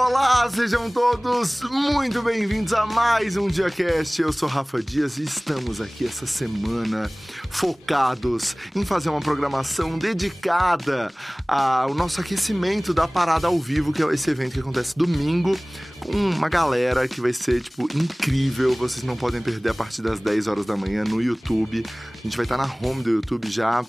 Olá, sejam todos muito bem-vindos a mais um DiaCast. Eu sou Rafa Dias e estamos aqui essa semana focados em fazer uma programação dedicada ao nosso aquecimento da parada ao vivo, que é esse evento que acontece domingo com uma galera que vai ser, tipo, incrível. Vocês não podem perder a partir das 10 horas da manhã no YouTube. A gente vai estar na home do YouTube já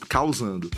causando.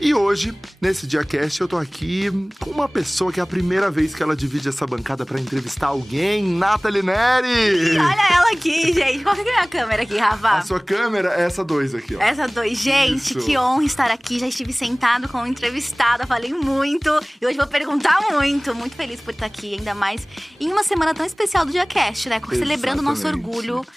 E hoje, nesse DiaCast, eu tô aqui com uma pessoa que é a primeira vez que ela divide essa bancada para entrevistar alguém, Nathalie Neri! Olha ela aqui, gente. Qual que é a câmera aqui, Rafa? A sua câmera é essa dois aqui, ó. Essa dois. Gente, Isso. que honra estar aqui. Já estive sentada com uma entrevistada, falei muito. E hoje vou perguntar muito. Muito feliz por estar aqui, ainda mais em uma semana tão especial do DiaCast, né? Celebrando o nosso Exatamente. orgulho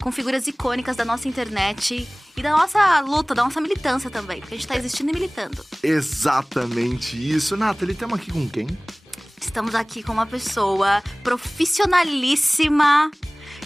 com figuras icônicas da nossa internet e da nossa luta, da nossa militância também. Porque a gente tá existindo e militando. Exatamente isso. Nathalie, estamos aqui com quem? Estamos aqui com uma pessoa profissionalíssima,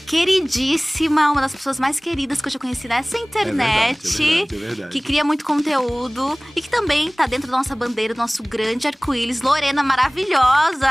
queridíssima, uma das pessoas mais queridas que eu já conheci nessa internet. É verdade, é verdade. Que cria muito conteúdo e que também tá dentro da nossa bandeira, do nosso grande arco-íris, Lorena maravilhosa!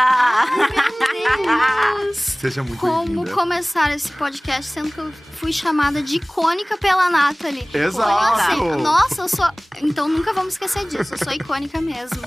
Meu Deus! Seja muito Como bem-vinda. começar esse podcast sendo que eu fui chamada de icônica pela Nathalie? Exato! Assim? Nossa, eu sou. Então nunca vamos esquecer disso. Eu sou icônica mesmo.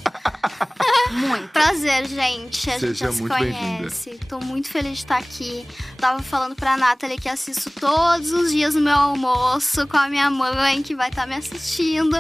muito. Prazer, gente. A gente Seja já se muito bem-vinda. conhece. Tô muito feliz de estar aqui. Tava falando pra Nathalie que assisto todos os dias no meu almoço com a minha mãe, que vai estar me assistindo.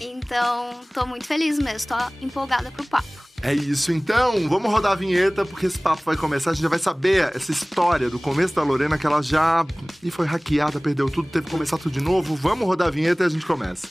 Então, tô muito feliz mesmo. Tô empolgada pro papo. É isso, então. Vamos rodar a vinheta, porque esse papo vai começar. A gente já vai saber essa história do começo da Lorena, que ela já e foi hackeada, perdeu tudo, teve que começar tudo de novo. Vamos rodar a vinheta e a gente começa.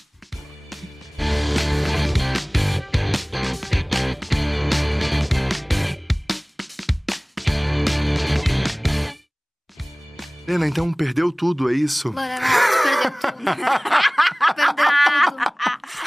Lorena, então perdeu tudo, é isso? Lorena, tu perdeu tudo. perdeu tudo.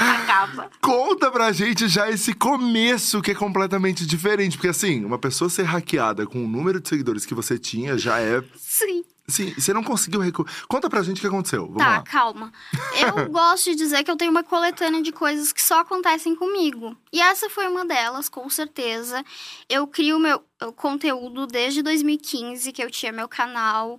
Acaba. Conta pra gente já esse começo que é completamente diferente. Porque assim, uma pessoa ser hackeada com o número de seguidores que você tinha já é. Sim. Assim, você não conseguiu recu... Conta pra gente o que aconteceu. Vamos Tá, lá. calma. Eu gosto de dizer que eu tenho uma coletânea de coisas que só acontecem comigo. E essa foi uma delas, com certeza. Eu crio meu conteúdo desde 2015, que eu tinha meu canal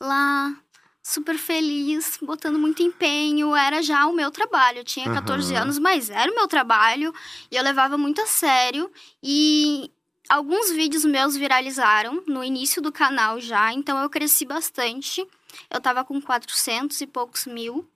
lá, super feliz, botando muito empenho. Era já o meu trabalho. Eu tinha 14 Aham. anos, mas era o meu trabalho. E eu levava muito a sério. E alguns vídeos meus viralizaram no início do canal já, então eu cresci bastante. Eu tava com 400 e poucos mil.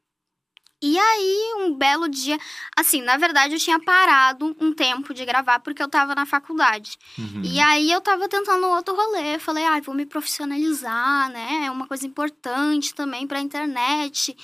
E aí, um belo dia. Assim, na verdade, eu tinha parado um tempo de gravar porque eu tava na faculdade. Uhum. E aí, eu tava tentando outro rolê. Falei, ah, vou me profissionalizar, né? É uma coisa importante também pra internet.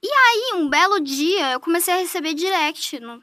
E aí, um belo dia, eu comecei a receber direct. No...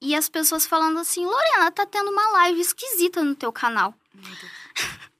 E as pessoas falando assim: Lorena, tá tendo uma live esquisita no teu canal.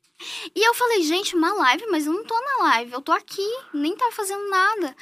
E eu falei, gente, uma live, mas eu não tô na live, eu tô aqui, nem tava fazendo nada.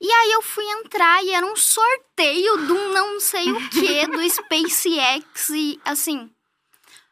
E aí eu fui entrar e era um sorteio de um não sei o que, do SpaceX e assim.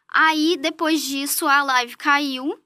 Aí depois disso a live caiu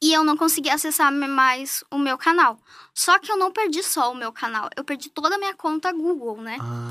e eu não consegui acessar mais o meu canal. Só que eu não perdi só o meu canal, eu perdi toda a minha conta Google, né? Ah,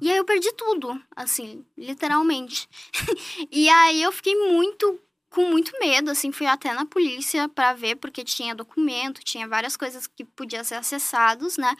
E aí eu perdi tudo, assim, literalmente. e aí eu fiquei muito com muito medo, assim, fui até na polícia pra ver porque tinha documento, tinha várias coisas que podiam ser acessados, né?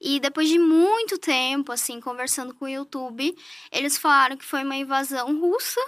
E depois de muito tempo, assim, conversando com o YouTube, eles falaram que foi uma invasão russa.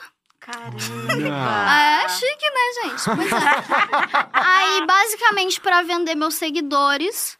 Caramba. É chique, né, gente? Pois é. Aí, basicamente, pra vender meus seguidores,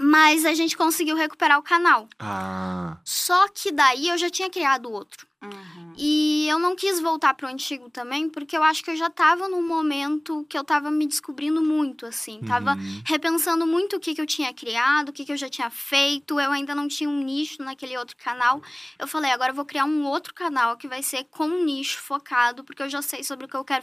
mas a gente conseguiu recuperar o canal. ah. Só que daí eu já tinha criado outro. Uhum. E eu não quis voltar pro antigo também, porque eu acho que eu já tava num momento que eu tava me descobrindo muito, assim. Tava Uhum. repensando muito o que, que eu tinha criado, o que, que eu já tinha feito. Eu ainda não tinha um nicho naquele outro canal. Eu falei, agora eu vou criar um outro canal que vai ser com um nicho focado, porque eu já sei sobre o que eu quero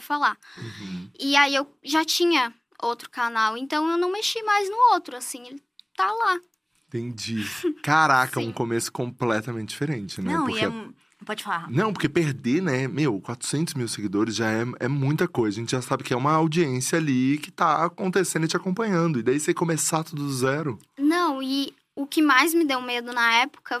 falar. Uhum. E aí eu já tinha outro canal, então eu não mexi mais no outro, assim. Ele tá lá. Entendi. Caraca, um começo completamente diferente, né? Não, Porque e é. Pode falar. Não, porque perder, né? Meu, 400 mil seguidores já é, é muita coisa. A gente já sabe que é uma audiência ali que tá acontecendo e te acompanhando. E daí você começar tudo do zero. Não, e o que mais me deu medo na época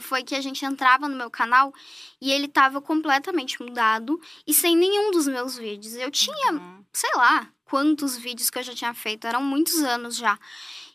foi que a gente entrava no meu canal e ele tava completamente mudado e sem nenhum dos meus vídeos. Eu tinha, Uhum. sei lá, quantos vídeos que eu já tinha feito, eram muitos anos já.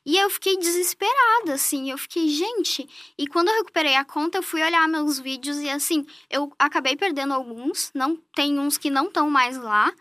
E eu fiquei desesperada, assim, eu fiquei, gente. E quando eu recuperei a conta, eu fui olhar meus vídeos e, assim, eu acabei perdendo alguns. Não tem uns que não estão mais lá,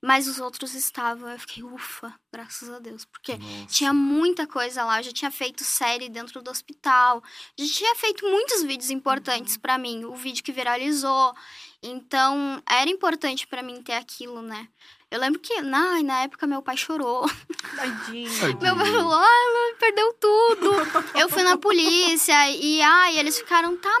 mas os outros estavam. Eu fiquei, ufa, graças a Deus, porque Nossa. tinha muita coisa lá. Eu já tinha feito série dentro do hospital, já tinha feito muitos vídeos importantes pra mim. O vídeo que viralizou. Então, era importante pra mim ter aquilo, né? Eu lembro que, na, na época, meu pai chorou. Tadinho. Meu pai falou, mãe, perdeu tudo. Eu fui na polícia e, ai, eles ficaram, tá,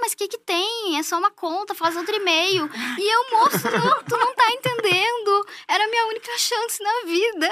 mas o que que tem? É só uma conta, faz outro e-mail. E eu, moço, não, tu não tá entendendo. Era a minha única chance na vida.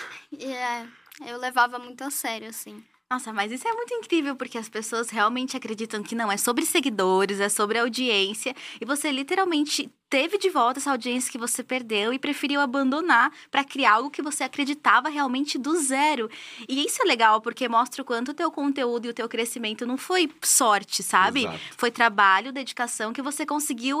E, é, eu levava muito a sério, assim. Nossa, mas isso é muito incrível, porque as pessoas realmente acreditam que não é sobre seguidores, é sobre audiência. E você literalmente teve de volta essa audiência que você perdeu e preferiu abandonar para criar algo que você acreditava realmente do zero. E isso é legal, porque mostra o quanto o teu conteúdo e o teu crescimento não foi sorte, sabe? Exato. Foi trabalho, dedicação que você conseguiu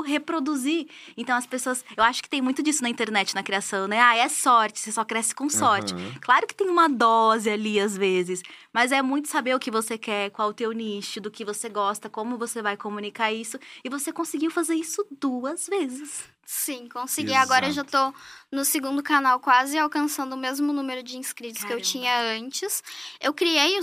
reproduzir. Então as pessoas, eu acho que tem muito disso na internet, na criação, né? Ah, é sorte, você só cresce com sorte. Aham. Claro que tem uma dose ali às vezes, mas é muito saber o que você quer, qual o teu nicho, do que você gosta, como você vai comunicar isso. E você conseguiu fazer isso duas vezes. Sim, consegui. Agora eu já tô no segundo canal, quase alcançando o mesmo número de inscritos que eu Caramba. tinha antes. Eu criei o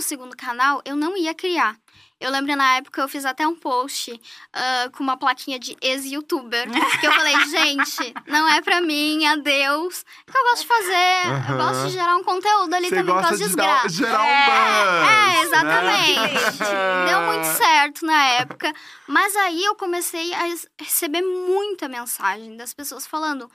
segundo canal, eu não ia criar. Eu lembro na época eu fiz até um post ah, com uma plaquinha de ex-youtuber. que eu falei, gente, não é pra mim, adeus. É que eu gosto de fazer. Eu gosto de gerar um conteúdo ali Você também com gosta as de dar, desgraças. gerar um É, buzz. É, exatamente. né? Deu muito certo na época. Mas aí eu comecei a receber muita mensagem das pessoas falando: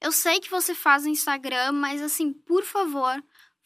Eu sei que você faz no Instagram, mas assim, por favor,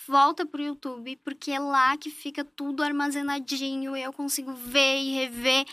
volta pro YouTube, porque é lá que fica tudo armazenadinho e eu consigo ver e rever.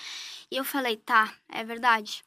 E eu falei: Tá, é verdade.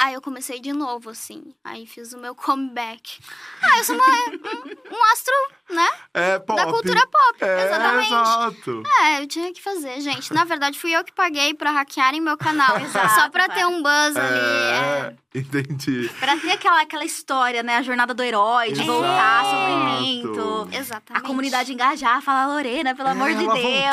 Aí eu comecei de novo, assim. Aí fiz o meu comeback. Ah, eu sou uma- um, um astro, né? É pop. Da cultura pop. É, exatamente. exato. É, eu tinha que fazer, gente. Na verdade, fui eu que paguei pra hackearem meu canal. Exato, só pra ter um buzz ali. É, É. entendi. Pra ter aquela, aquela história, né? A jornada do herói, de voltar, Exato. sofrimento. Exatamente. A comunidade engajar, falar, Lorena, pelo amor de Ela Deus,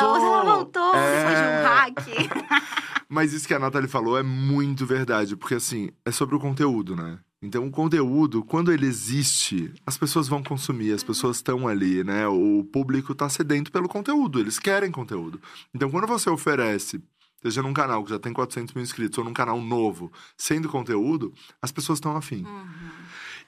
voltou." ela voltou É. depois de um hack. Mas isso que a Nathalie falou é muito verdade, porque assim, é sobre o conteúdo, né? Então, o conteúdo, quando ele existe, as pessoas vão consumir, as pessoas estão ali, né? O público tá sedento pelo conteúdo, eles querem conteúdo. Então, quando você oferece, seja num canal que já tem 400 mil inscritos ou num canal novo, sendo conteúdo, as pessoas estão afim.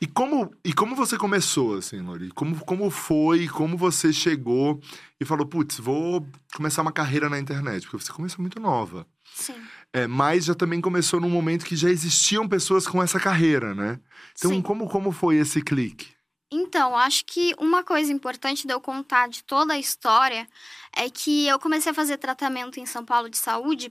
E como, e como você começou, assim, Lori? Como, como foi? Como você chegou e falou, putz, vou começar uma carreira na internet? Porque você começou muito nova. Sim. É, mas já também começou num momento que já existiam pessoas com essa carreira, né? Então, Sim. como, como foi esse clique? Então, acho que uma coisa importante de eu contar de toda a história é que eu comecei a fazer tratamento em São Paulo de saúde,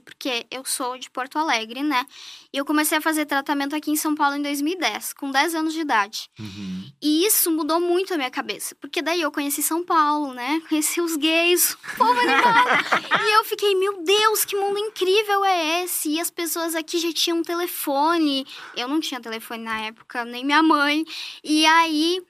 porque eu sou de Porto Alegre, né? E eu comecei a fazer tratamento aqui em São Paulo em 2010, com 10 anos de idade. Uhum. E isso mudou muito a minha cabeça, porque daí eu conheci São Paulo, né? Conheci os gays, o povo e eu fiquei, meu Deus, que mundo incrível é esse? E as pessoas aqui já tinham telefone. Eu não tinha telefone na época, nem minha mãe. E aí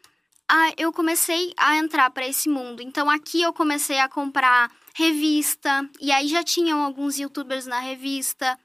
ah, eu comecei a entrar para esse mundo. Então aqui eu comecei a comprar revista, e aí já tinham alguns youtubers na revista.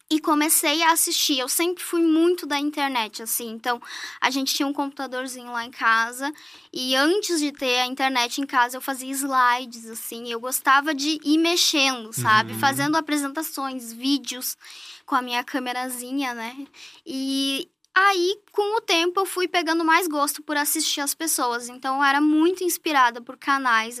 E comecei a assistir. Eu sempre fui muito da internet, assim. Então, a gente tinha um computadorzinho lá em casa. E antes de ter a internet em casa, eu fazia slides, assim. Eu gostava de ir mexendo, sabe? Uhum. Fazendo apresentações, vídeos com a minha câmerazinha, né? E aí, com o tempo, eu fui pegando mais gosto por assistir as pessoas. Então, eu era muito inspirada por canais,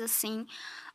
assim.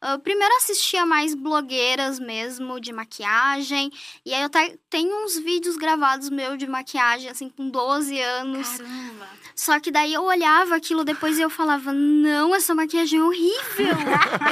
Eu primeiro assistia mais blogueiras mesmo, de maquiagem. E aí eu até tenho uns vídeos gravados meu de maquiagem, assim, com 12 anos. Caramba. Só que daí eu olhava aquilo depois e eu falava, não, essa maquiagem é horrível.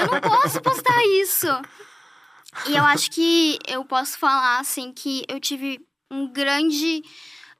eu não posso postar isso. E eu acho que eu posso falar, assim, que eu tive um grande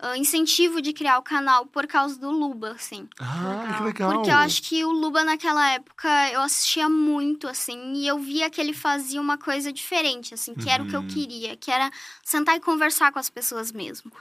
uh, incentivo de criar o canal por causa do Luba, assim. Ah, que legal. Porque eu acho que o Luba naquela época eu assistia muito, assim, e eu via que ele fazia uma coisa diferente, assim, que era o que eu Uhum. queria, que era sentar e conversar com as pessoas mesmo.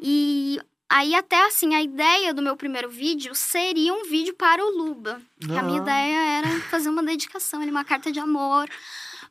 E aí, até assim, a ideia do meu primeiro vídeo seria um vídeo para o Luba. Que a minha Ah. ideia era fazer uma dedicação, uma carta de amor.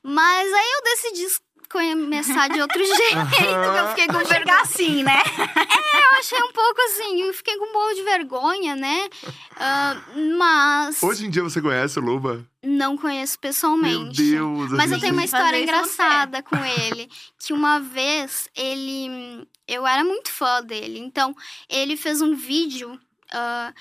Mas aí eu decidi começar de outro jeito, que eu fiquei com vergonha. Assim, né? Eu achei um pouco assim, eu fiquei com um pouco de vergonha, né? Ah, mas Hoje em dia você conhece o Luba? não conheço Meu pessoalmente. Deus. a Mas eu tenho uma história engraçada com ele. Que uma vez ele. Eu era muito fã dele. Então, ele fez um vídeo ah,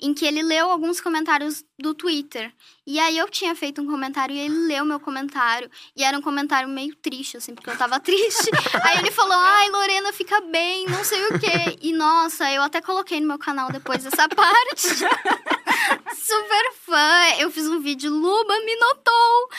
em que ele leu alguns comentários do Twitter. E aí eu tinha feito um comentário e ele leu meu comentário. E era um comentário meio triste, assim, porque eu tava triste. aí ele falou: Ai, Lorena, fica bem, não sei o quê. E nossa, eu até coloquei no meu canal depois essa parte. Super fã. Eu fiz um vídeo, Luba me notou.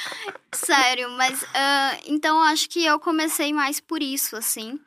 Sério, mas ah, então acho que eu comecei mais por isso, assim.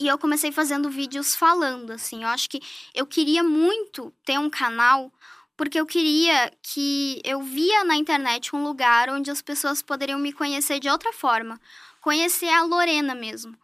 E eu comecei fazendo vídeos falando, assim. Eu acho que eu queria muito ter um canal, porque eu queria que eu via na internet um lugar onde as pessoas poderiam me conhecer de outra forma. Conhecer a Lorena mesmo.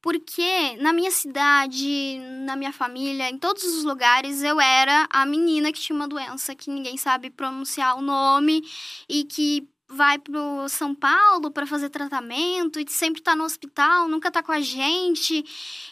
Porque na minha cidade, na minha família, em todos os lugares, eu era a menina que tinha uma doença que ninguém sabe pronunciar o nome e que vai pro São Paulo para fazer tratamento e sempre tá no hospital, nunca tá com a gente.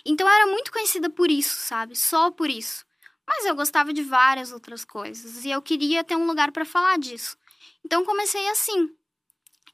Então eu era muito conhecida por isso, sabe? Só por isso. Mas eu gostava de várias outras coisas e eu queria ter um lugar para falar disso. Então comecei assim.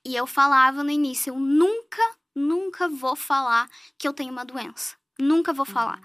E eu falava no início, eu nunca, nunca vou falar que eu tenho uma doença. Nunca vou falar.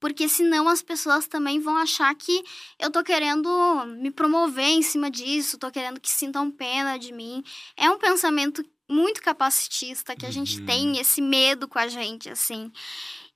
Porque senão as pessoas também vão achar que eu tô querendo me promover em cima disso, tô querendo que sintam pena de mim. É um pensamento muito capacitista que a gente Uhum. tem esse medo com a gente, assim.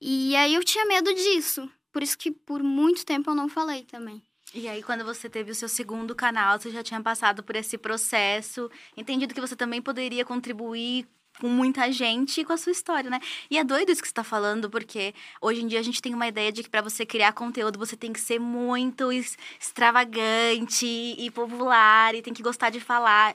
E aí eu tinha medo disso. Por isso que por muito tempo eu não falei também. E aí, quando você teve o seu segundo canal, você já tinha passado por esse processo, entendido que você também poderia contribuir com muita gente e com a sua história, né? E é doido isso que você tá falando, porque hoje em dia a gente tem uma ideia de que para você criar conteúdo você tem que ser muito extravagante e popular e tem que gostar de falar,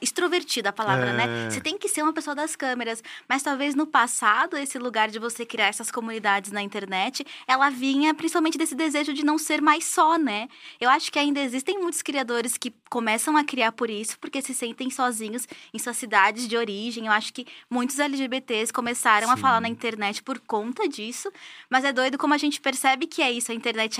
extrovertida a palavra, É. né? Você tem que ser uma pessoa das câmeras, mas talvez no passado esse lugar de você criar essas comunidades na internet, ela vinha principalmente desse desejo de não ser mais só, né? Eu acho que ainda existem muitos criadores que começam a criar por isso, porque se sentem sozinhos em suas cidades de origem. Eu acho que muitos LGBTs começaram a Sim. falar na internet por conta disso. Mas é doido como a gente percebe que é isso. A internet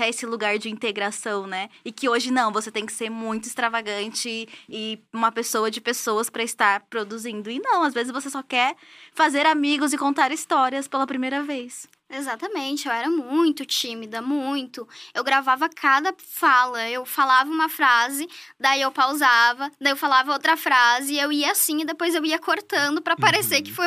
é esse lugar de integração, né? E que hoje não, você tem que ser muito extravagante e uma pessoa de pessoas para estar produzindo. E não, às vezes você só quer fazer amigos e contar histórias pela primeira vez. Exatamente, eu era muito tímida, muito. Eu gravava cada fala, eu falava uma frase, daí eu pausava, daí eu falava outra frase, e eu ia assim e depois eu ia cortando pra parecer que foi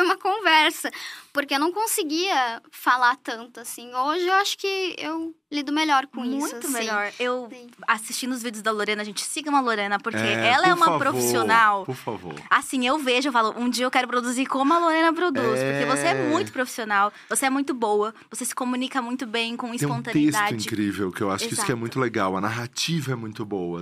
uma conversa, porque eu não conseguia falar tanto assim. Hoje eu acho que eu lido melhor com Muito isso, assim. melhor. Eu Sim. assistindo os vídeos da Lorena, a gente siga uma Lorena, porque É, ela é por uma favor, profissional. Por favor. Assim, eu vejo, eu falo, um dia eu quero produzir como a Lorena produz. Porque você é É. muito profissional, você é muito boa, você se comunica muito bem, com Tem um texto espontaneidade. incrível que eu acho que isso que é Exato. muito legal. A narrativa é muito boa,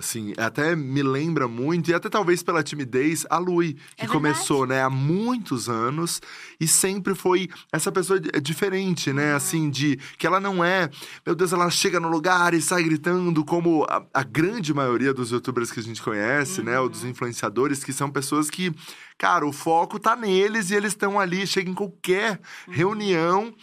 assim. Até me lembra muito, e até talvez pela timidez, a Lui, que É começou, né, há muitos anos e sempre foi essa pessoa di- diferente, Uhum. né? Assim, de que ela não é, meu Deus, ela chega no lugar e sai gritando, como a, a grande maioria dos youtubers que a gente conhece, né? Ou Uhum. dos influenciadores, que são pessoas que, cara, o foco tá neles e eles estão ali, chega em qualquer Uhum. reunião.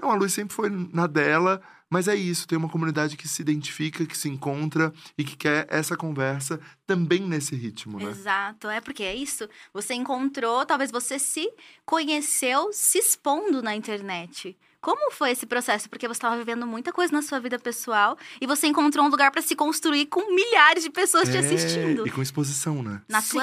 Não, a Lu sempre foi na dela. Mas é isso, tem uma comunidade que se identifica, que se encontra e que quer essa conversa também nesse ritmo, né? Exato, é porque é isso. Você encontrou, talvez você se conheceu se expondo na internet. Como foi esse processo? Porque você estava vivendo muita coisa na sua vida pessoal e você encontrou um lugar para se construir com milhares de pessoas te É, assistindo. E com exposição, né? Na Sim. sua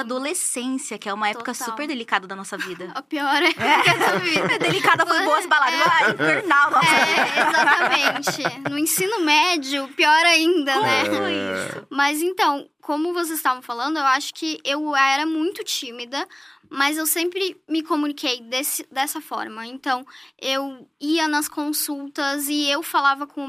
adolescência, que é uma época Total. super delicada da nossa vida. A pior é, que essa vida. delicada por boas palavras. Ah, infernal, nossa. É, exatamente. No ensino médio, pior ainda, né? Como foi É. isso? Mas então, como vocês estavam falando, eu acho que eu era muito tímida, mas eu sempre me comuniquei desse, dessa forma. Então, eu ia nas consultas e eu falava com o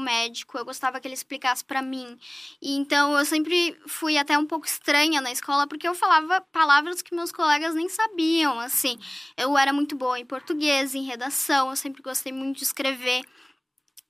médico, eu gostava que ele explicasse para mim. E então, eu sempre fui até um pouco estranha na escola, porque eu falava palavras que meus colegas nem sabiam, assim. Eu era muito boa em português, em redação, eu sempre gostei muito de escrever.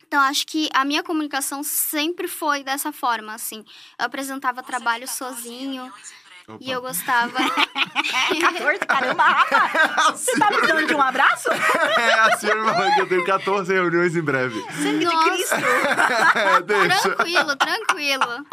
Então, acho que a minha comunicação sempre foi dessa forma, assim. Eu apresentava trabalho sozinho. Opa. E eu gostava. 14, caramba, Rafa! Você tá precisando de um abraço? É, a senhora falou que eu tenho 14 reuniões em breve. Sangue de Cristo! É, deixa. tranquilo, tranquilo.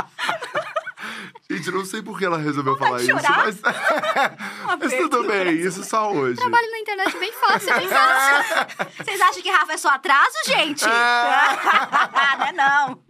Gente, não sei por que ela resolveu falar isso, mas. mas tudo bem, isso só hoje. Trabalho na internet bem fácil, bem fácil. Vocês acham que Rafa é só atraso, gente? não é não.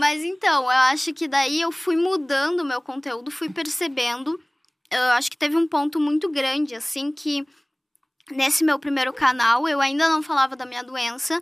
Mas então, eu acho que daí eu fui mudando o meu conteúdo, fui percebendo. Eu acho que teve um ponto muito grande, assim, que nesse meu primeiro canal eu ainda não falava da minha doença.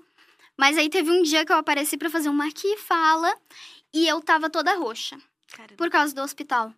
Mas aí teve um dia que eu apareci pra fazer uma aqui fala e eu tava toda roxa Caramba. por causa do hospital.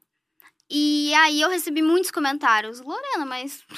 E aí eu recebi muitos comentários. Lorena, mas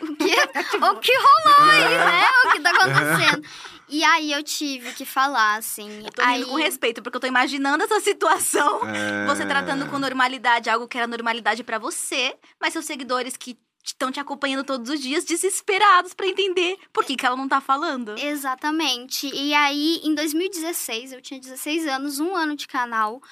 o que, o que rolou aí, né? O que tá acontecendo? E aí eu tive que falar, assim. Eu tô aí... com respeito, porque eu tô imaginando essa situação. É. Você tratando com normalidade algo que era normalidade pra você, mas seus seguidores que estão te acompanhando todos os dias, desesperados pra entender por que, que ela não tá falando. Exatamente. E aí, em 2016, eu tinha 16 anos, um ano de canal,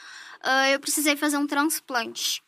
ah, eu precisei fazer um transplante.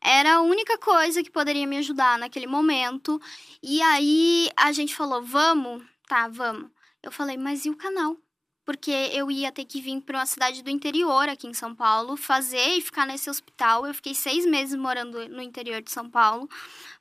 Era a única coisa que poderia me ajudar naquele momento. E aí a gente falou: vamos? Tá, vamos. Eu falei: mas e o canal? Porque eu ia ter que vir para uma cidade do interior aqui em São Paulo, fazer e ficar nesse hospital. Eu fiquei seis meses morando no interior de São Paulo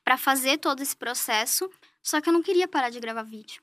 para fazer todo esse processo. Só que eu não queria parar de gravar vídeo.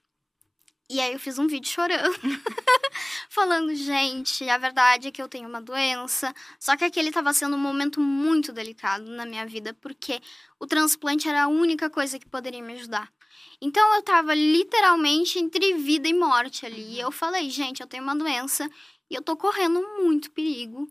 E aí eu fiz um vídeo chorando, falando, gente, a verdade é que eu tenho uma doença. Só que aquele estava sendo um momento muito delicado na minha vida, porque o transplante era a única coisa que poderia me ajudar. Então eu tava literalmente entre vida e morte ali. E eu falei, gente, eu tenho uma doença e eu tô correndo muito perigo.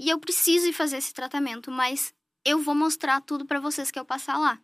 E eu preciso ir fazer esse tratamento, mas eu vou mostrar tudo para vocês que eu passar lá.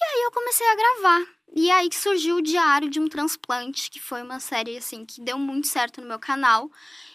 E aí eu comecei a gravar. E aí que surgiu o Diário de um Transplante, que foi uma série assim que deu muito certo no meu canal.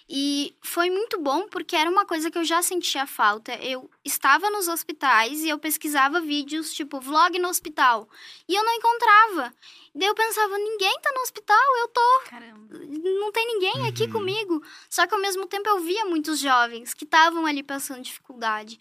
E foi muito bom porque era uma coisa que eu já sentia falta. Eu estava nos hospitais e eu pesquisava vídeos tipo vlog no hospital. E eu não encontrava. Daí eu pensava, ninguém tá no hospital, eu tô Caramba. não tem ninguém aqui Uhum. comigo. Só que ao mesmo tempo eu via muitos jovens que estavam ali passando dificuldade.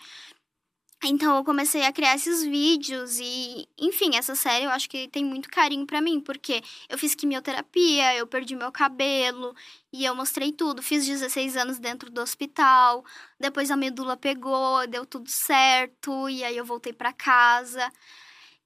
Então eu comecei a criar esses vídeos e, enfim, essa série eu acho que tem muito carinho pra mim, porque eu fiz quimioterapia, eu perdi meu cabelo e eu mostrei tudo. Fiz 16 anos dentro do hospital, depois a medula pegou, deu tudo certo e aí eu voltei pra casa.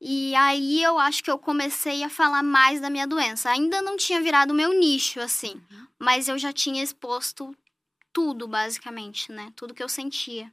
E aí eu acho que eu comecei a falar mais da minha doença. Ainda não tinha virado meu nicho, assim, mas eu já tinha exposto tudo, basicamente, né? Tudo que eu sentia.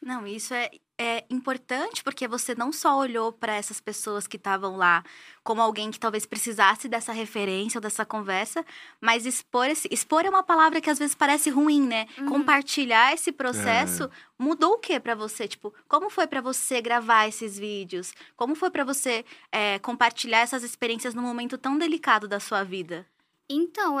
Não, isso é, é importante porque você não só olhou para essas pessoas que estavam lá como alguém que talvez precisasse dessa referência ou dessa conversa, mas expor esse, expor é uma palavra que às vezes parece ruim, né? Uhum. Compartilhar esse processo mudou o que para você? Tipo, como foi para você gravar esses vídeos? Como foi para você é, compartilhar essas experiências num momento tão delicado da sua vida? Então,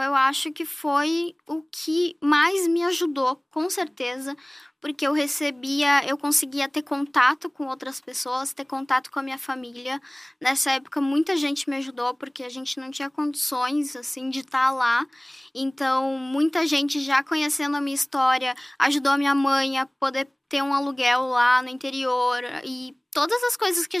eu acho que foi o que mais me ajudou, com certeza, porque eu recebia, eu conseguia ter contato com outras pessoas, ter contato com a minha família. Nessa época, muita gente me ajudou, porque a gente não tinha condições, assim, de estar lá. Então, muita gente já conhecendo a minha história ajudou a minha mãe a poder ter um aluguel lá no interior e todas as coisas que a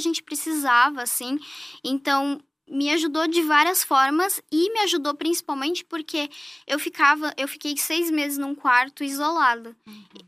gente precisava, assim. Então, me ajudou de várias formas e me ajudou principalmente porque eu ficava, eu fiquei seis meses num quarto isolada.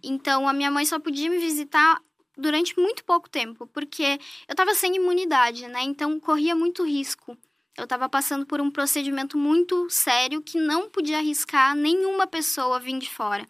Então a minha mãe só podia me visitar durante muito pouco tempo, porque eu tava sem imunidade, né? Então corria muito risco. Eu tava passando por um procedimento muito sério que não podia arriscar nenhuma pessoa vir de fora.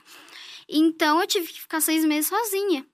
Então eu tive que ficar seis meses sozinha.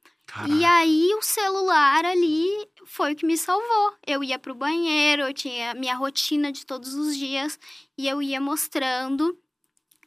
E aí o celular ali foi o que me salvou. Eu ia pro banheiro, eu tinha minha rotina de todos os dias e eu ia mostrando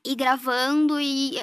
e gravando e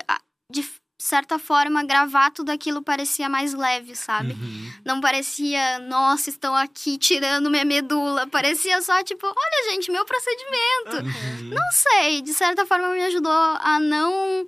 de certa forma, gravar tudo aquilo parecia mais leve, sabe? Uhum. Não parecia, nossa, estão aqui tirando minha medula. Parecia só, tipo, olha, gente, meu procedimento. Uhum. Não sei, de certa forma me ajudou a não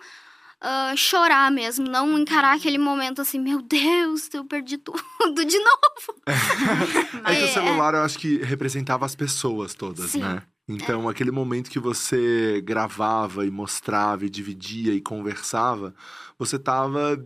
ah, chorar mesmo, não encarar aquele momento assim, meu Deus, eu perdi tudo de novo. É que o É. celular eu acho que representava as pessoas todas, Sim. né? Então, aquele momento que você gravava e mostrava e dividia e conversava, você tava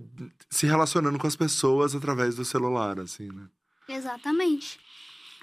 se relacionando com as pessoas através do celular, assim, né? Exatamente.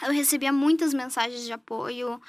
Eu recebia muitas mensagens de apoio,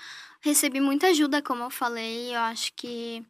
recebi muita ajuda, como eu falei. Eu acho que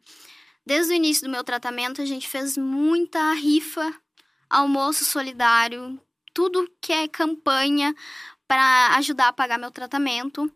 desde o início do meu tratamento a gente fez muita rifa, almoço solidário, tudo que é campanha para ajudar a pagar meu tratamento.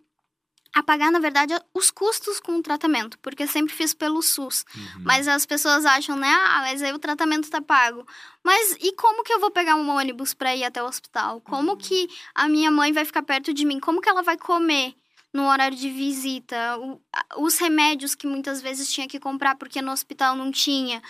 A pagar, na verdade, os custos com o tratamento, porque eu sempre fiz pelo SUS. Uhum. Mas as pessoas acham, né? Ah, mas aí o tratamento tá pago. Mas e como que eu vou pegar um ônibus pra ir até o hospital? Como que a minha mãe vai ficar perto de mim? Como que ela vai comer no horário de visita? O- os remédios que muitas vezes tinha que comprar porque no hospital não tinha.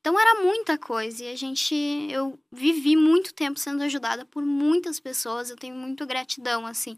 Então era muita coisa e a gente eu vivi muito tempo sendo ajudada por muitas pessoas. Eu tenho muito gratidão assim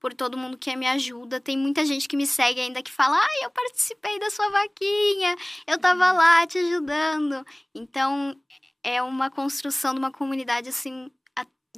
por todo mundo que me ajuda. Tem muita gente que me segue ainda que fala: "Ai, eu participei da sua vaquinha. Eu tava lá te ajudando". Então é uma construção de uma comunidade assim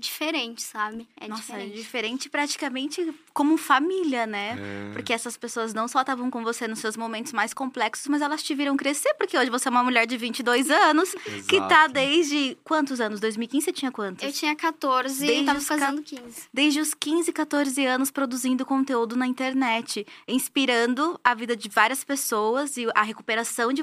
diferente, sabe? É Nossa, é diferente. diferente praticamente como família, né? É. Porque essas pessoas não só estavam com você nos seus momentos mais complexos, mas elas te viram crescer, porque hoje você é uma mulher de 22 anos, que tá Exato. desde quantos anos? 2015 você tinha quantos? Eu tinha 14 Desde e tava fazendo 15. Desde os 15, 14 anos produzindo conteúdo na internet, inspirando a vida de várias pessoas e a recuperação de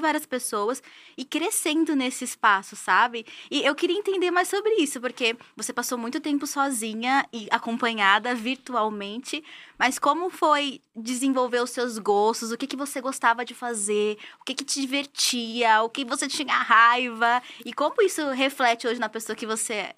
várias pessoas e crescendo nesse espaço, sabe? E eu queria entender mais sobre isso, porque você passou muito tempo sozinha e acompanhada virtualmente, mas como foi desenvolver os seus gostos? O que, que você gostava de fazer? O que, que te divertia? O que você tinha raiva? E como isso reflete hoje na pessoa que você é?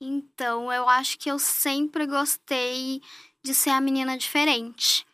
Então, eu acho que eu sempre gostei de ser a menina diferente.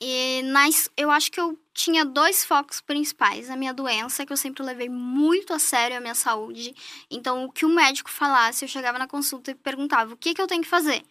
E nas, eu acho que eu tinha dois focos principais. A minha doença, que eu sempre levei muito a sério a minha saúde. Então, o que o médico falasse, eu chegava na consulta e perguntava: o que, que eu tenho que fazer?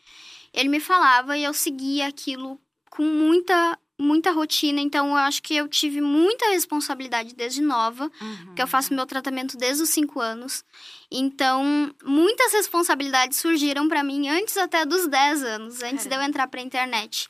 Ele me falava e eu seguia aquilo com muita, muita rotina. Então, eu acho que eu tive muita responsabilidade desde nova porque eu faço meu tratamento desde os 5 anos. Então, muitas responsabilidades surgiram pra mim antes até dos 10 anos, antes de eu Caramba. entrar pra internet.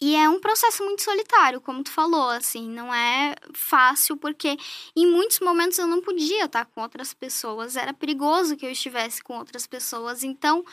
E é um processo muito solitário, como tu falou, assim, não é fácil porque em muitos momentos eu não podia estar com outras pessoas, era perigoso que eu estivesse com outras pessoas. Então,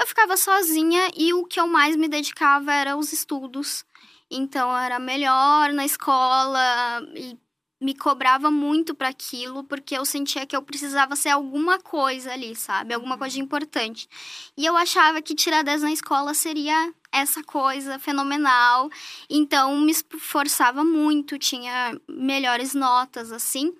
eu ficava sozinha e o que eu mais me dedicava era os estudos. Então, era melhor na escola e me cobrava muito para aquilo, porque eu sentia que eu precisava ser alguma coisa ali, sabe? Alguma coisa de importante. E eu achava que tirar 10 na escola seria essa coisa fenomenal. Então me esforçava muito, tinha melhores notas assim.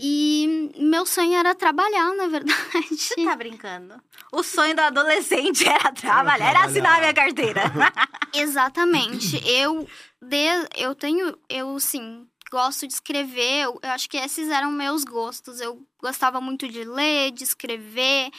E meu sonho era trabalhar, na verdade. Você tá brincando? O sonho do adolescente era trabalhar, era assinar a minha carteira. Exatamente. Eu de, eu tenho eu sim, gosto de escrever. Eu, eu acho que esses eram meus gostos. Eu gostava muito de ler, de escrever.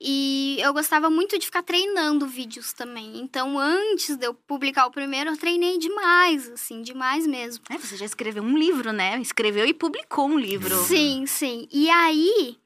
E eu gostava muito de ficar treinando vídeos também. Então, antes de eu publicar o primeiro, eu treinei demais, assim, demais mesmo. É, você já escreveu um livro, né? Escreveu e publicou um livro. Sim, sim. E aí,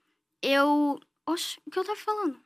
eu. Oxe, o que eu tava falando?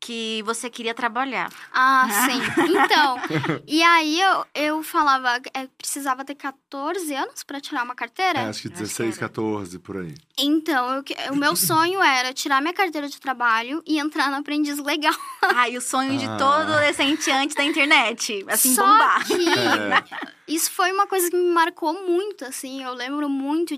Que você queria trabalhar. Ah, sim. Então, e aí eu, eu falava, é, precisava ter 14 anos pra tirar uma carteira? É, acho que Acho que 16, era. 14, por aí. Então, eu o meu sonho era tirar minha carteira de trabalho e entrar no aprendiz legal. Ai, o sonho de Ah. todo adolescente antes da internet. Assim, Só bombar. que É. isso foi uma coisa que me marcou muito, assim. Eu lembro muito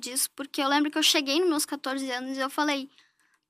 disso, porque eu lembro que eu cheguei nos meus 14 anos e eu falei: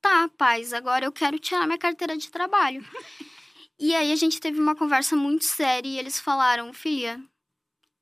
tá, paz, agora eu quero tirar minha carteira de trabalho. e aí a gente teve uma conversa muito séria e eles falaram: filha,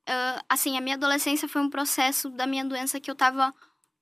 ah, assim, a minha adolescência foi um processo da minha doença que eu tava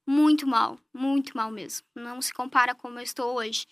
muito mal, muito mal mesmo. Não se compara como eu estou hoje.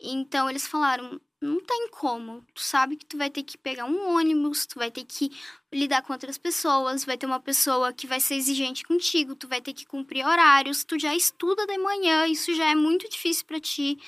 Então eles falaram: não tem como. Tu sabe que tu vai ter que pegar um ônibus, tu vai ter que lidar com outras pessoas, vai ter uma pessoa que vai ser exigente contigo, tu vai ter que cumprir horários, tu já estuda de manhã, isso já é muito difícil para ti.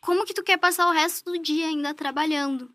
Como que tu quer passar o resto do dia ainda trabalhando?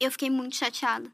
Eu fiquei muito chateada,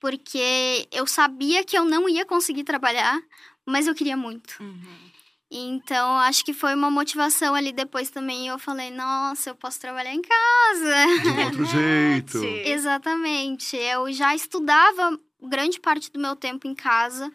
porque eu sabia que eu não ia conseguir trabalhar, mas eu queria muito. Uhum. Então, acho que foi uma motivação ali depois também. Eu falei, nossa, eu posso trabalhar em casa. De um outro jeito. Exatamente. Eu já estudava grande parte do meu tempo em casa.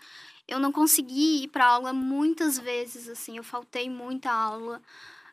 Eu não consegui ir para aula muitas vezes, assim, eu faltei muita aula.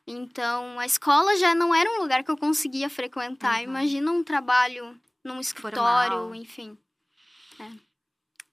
Então, a escola já não era um lugar que eu conseguia frequentar. Uhum. Imagina um trabalho num escritório, Formal. enfim.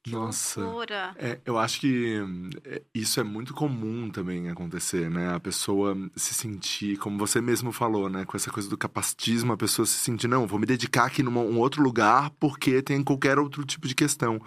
Que Nossa. loucura. É, eu acho que é, isso é muito comum também acontecer, né? A pessoa se sentir, como você mesmo falou, né? Com essa coisa do capacitismo, a pessoa se sentir, não, vou me dedicar aqui num um outro lugar porque tem qualquer outro tipo de questão.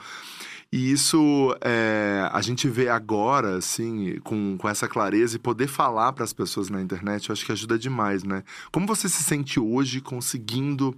E isso é, a gente vê agora, assim, com, com essa clareza e poder falar para as pessoas na internet, eu acho que ajuda demais, né? Como você se sente hoje conseguindo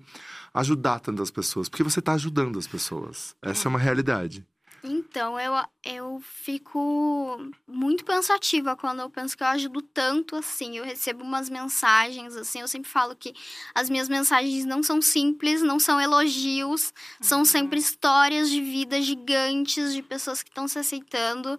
ajudar tantas pessoas? Porque você está ajudando as pessoas. Essa é uma realidade. Então, eu, eu fico muito pensativa quando eu penso que eu ajudo tanto assim. Eu recebo umas mensagens, assim, eu sempre falo que as minhas mensagens não são simples, não são elogios, são sempre histórias de vida gigantes, de pessoas que estão se aceitando.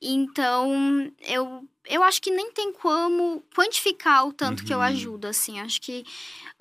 Então, eu, eu acho que nem tem como quantificar o tanto que eu Uhum. ajudo, assim. Acho que.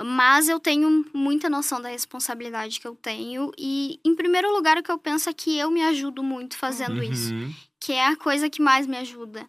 Mas eu tenho muita noção da responsabilidade que eu tenho. E, em primeiro lugar, o que eu penso é que eu me ajudo muito fazendo isso. Uhum. Que é a coisa que mais me ajuda.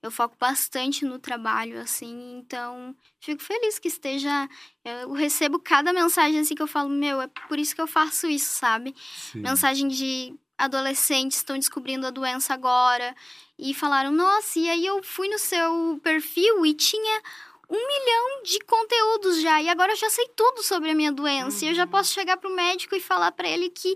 Eu foco bastante no trabalho, assim. Então, fico feliz que esteja. Eu recebo cada mensagem assim que eu falo, meu, é por isso que eu faço isso, sabe? Sim. mensagem de adolescentes estão descobrindo a doença agora e falaram: Nossa, e aí eu fui no seu perfil e tinha um milhão de conteúdos já, e agora eu já sei tudo sobre a minha doença. E eu já posso chegar pro médico e falar para ele que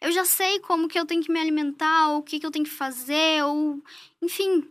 eu já sei como que eu tenho que me alimentar, ou o que, que eu tenho que fazer, ou enfim.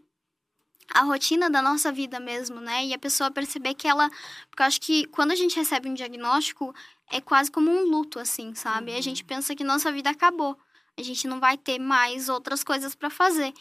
A rotina da nossa vida mesmo, né? E a pessoa perceber que ela. Porque eu acho que quando a gente recebe um diagnóstico, é quase como um luto, assim, sabe? A gente pensa que nossa vida acabou. A gente não vai ter mais outras coisas para fazer.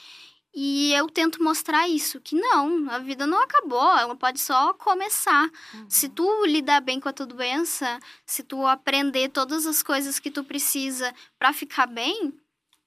E eu tento mostrar isso, que não, a vida não acabou, ela pode só começar. Se tu lidar bem com a tua doença, se tu aprender todas as coisas que tu precisa para ficar bem,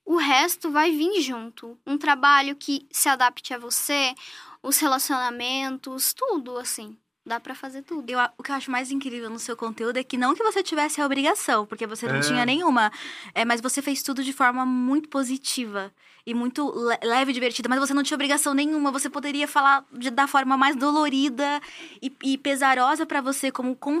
o resto vai vir junto. Um trabalho que se adapte a você, os relacionamentos, tudo assim. Dá para fazer tudo. Eu, o que eu acho mais incrível no seu conteúdo é que não que você tivesse a obrigação, porque você não É. tinha nenhuma, é, mas você fez tudo de forma muito positiva e muito le- leve e divertida, mas você não tinha obrigação nenhuma. Você poderia falar de- da forma mais dolorida e, e pesarosa pra você, como com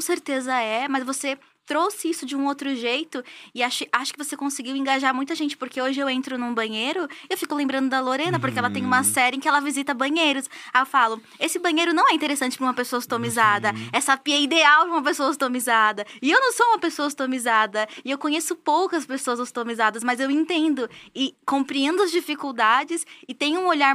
certeza é, mas você trouxe isso de um outro jeito e acho, acho que você conseguiu engajar muita gente, porque hoje eu entro num banheiro e eu fico lembrando da Lorena, porque ela tem uma série em que ela visita banheiros. Aí eu falo, esse banheiro não é interessante pra uma pessoa ostomizada, essa pia é ideal pra uma pessoa ostomizada. E eu não sou uma pessoa ostomizada, e eu conheço poucas pessoas ostomizadas, mas eu entendo e compreendo as dificuldades e tenho um olhar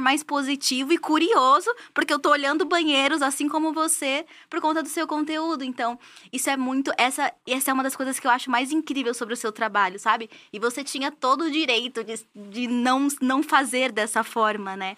mais positivo e curioso, porque eu tô olhando banheiros assim como você por conta do seu conteúdo. Então, isso é muito essa essa é uma das coisas que eu acho mais incrível sobre o seu trabalho, sabe? E você tinha todo o direito de, de não, não fazer dessa forma, né?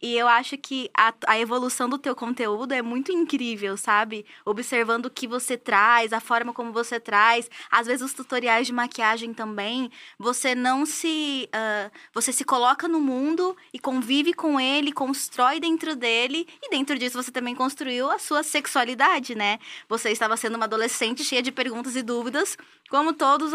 E eu acho que a, a evolução do teu conteúdo é muito incrível, sabe? Observando o que você traz, a forma como você traz, às vezes os tutoriais de maquiagem também, você não se. ah, você se coloca no mundo e convive com ele, constrói dentro dele, e dentro disso você também construiu a sua sexualidade, né? Você estava sendo uma adolescente cheia de perguntas e dúvidas, como todos os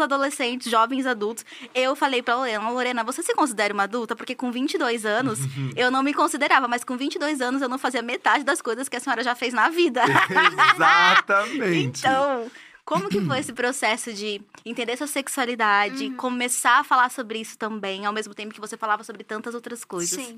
adolescentes, jovens adultos. Eu falei pra Lorena, Lorena, você se considera uma adulta? Porque com 22 anos, eu não me considerava, mas com 22 anos eu não fazia metade das coisas que a senhora já fez na vida. Exatamente. Então, como que foi esse processo de entender sua sexualidade, começar a falar sobre isso também, ao mesmo tempo que você falava sobre tantas outras coisas? Sim.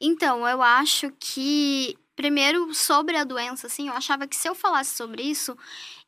Então, eu acho que, primeiro, sobre a doença, assim, eu achava que se eu falasse sobre isso,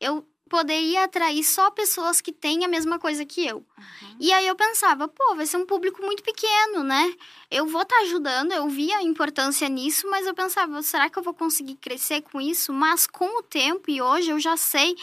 eu poderia atrair só pessoas que têm a mesma coisa que eu. E aí eu pensava, pô, vai ser um público muito pequeno, né? Eu vou estar ajudando, eu via a importância nisso, mas eu pensava, será que eu vou conseguir crescer com isso? Mas com o tempo e hoje eu já sei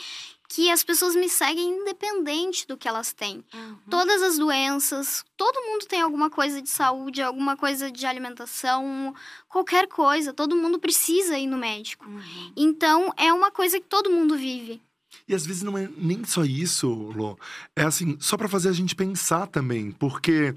que as pessoas me seguem independente do que elas têm. Uhum. Todas as doenças, todo mundo tem alguma coisa de saúde, alguma coisa de alimentação, qualquer coisa, todo mundo precisa ir no médico. Uhum. Então, é uma coisa que todo mundo vive. E às vezes não é nem só isso, Lô. É assim, só pra fazer a gente pensar também. Porque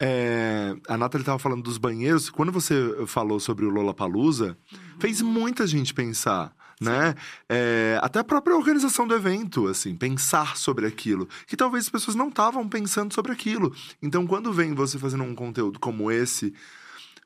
é, a Nathalie tava falando dos banheiros. Quando você falou sobre o Lollapalooza, fez muita gente pensar. Né? É, até a própria organização do evento, assim, pensar sobre aquilo. Que talvez as pessoas não estavam pensando sobre aquilo. Então, quando vem você fazendo um conteúdo como esse,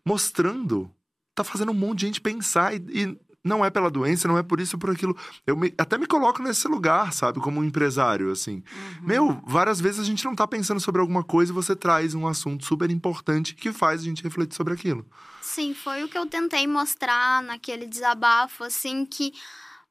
mostrando, tá fazendo um monte de gente pensar. E, e não é pela doença, não é por isso por aquilo. Eu me- até me coloco nesse lugar, sabe? Como um empresário, assim. Uhum. Meu, várias vezes a gente não tá pensando sobre alguma coisa e você traz um assunto super importante que faz a gente refletir sobre aquilo. Sim, foi o que eu tentei mostrar naquele desabafo, assim, que,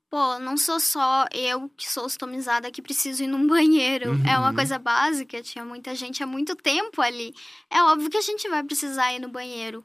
pô, não sou só eu que sou ostomizada que preciso ir num banheiro. É uma Uhum. coisa básica, tinha muita gente há muito tempo ali. É óbvio que a gente vai precisar ir no banheiro.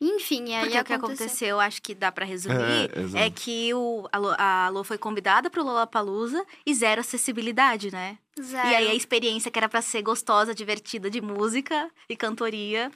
Enfim, e aí Porque o que aconteceu. aconteceu, acho que dá pra resumir, É, é, que o, a, Lo, a Lô foi convidada pro Lollapalooza e zero acessibilidade, né? Zero. E aí a experiência que era pra ser gostosa, divertida de música e cantoria.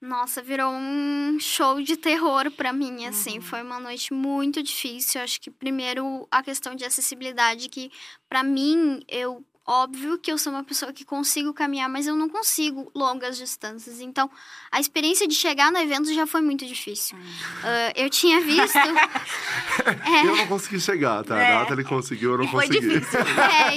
Nossa, virou um show de terror pra mim, assim. Uhum. Foi uma noite muito difícil. Acho que primeiro a questão de acessibilidade que pra mim eu óbvio que eu sou uma pessoa que consigo caminhar, mas eu não consigo longas distâncias. Então, a experiência de chegar no evento já foi muito difícil. Ah, eu tinha visto Eu não consegui chegar, tá? É. A Nathalie conseguiu, eu não foi consegui. difícil. É,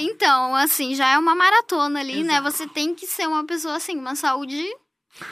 então, assim, já é uma maratona ali, né? Exato. Você tem que ser uma pessoa, assim, uma saúde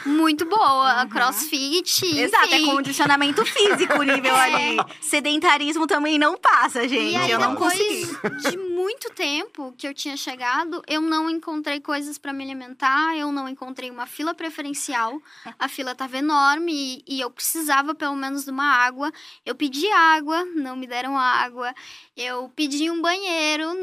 muito boa, Uhum. crossfit, Exato, é enfim. condicionamento físico nível ali. Sedentarismo também não passa, gente. E aí, eu não consegui. de muito tempo que eu tinha chegado, eu não encontrei coisas pra me alimentar, eu não encontrei uma fila preferencial. A fila tava enorme e, e eu precisava pelo menos de uma água. Eu pedi água, não me deram água. Eu pedi um banheiro,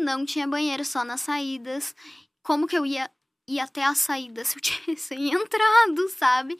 não tinha banheiro, só nas saídas. Como que eu ia ir até a saída se eu tivesse entrado, sabe?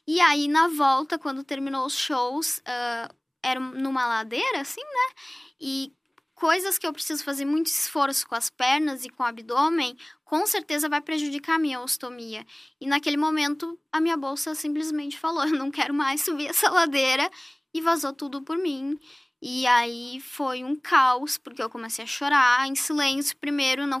E aí, na volta, quando terminou os shows, ah, era numa ladeira, assim, né? E coisas que eu preciso fazer muito esforço com as pernas e com o abdômen, com certeza vai prejudicar a minha ostomia. E naquele momento, a minha bolsa simplesmente falou: eu não quero mais subir essa ladeira, e vazou tudo por mim. E aí foi um caos, porque eu comecei a chorar em silêncio primeiro, não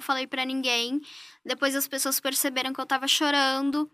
falei pra ninguém. Depois as pessoas perceberam que eu tava chorando.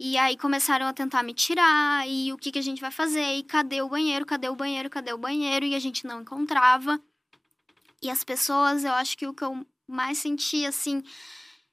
E aí começaram a tentar me tirar, e o que, que a gente vai fazer? E cadê o banheiro? Cadê o banheiro? Cadê o banheiro? E a gente não encontrava. E as pessoas, eu acho que o que eu mais senti, assim,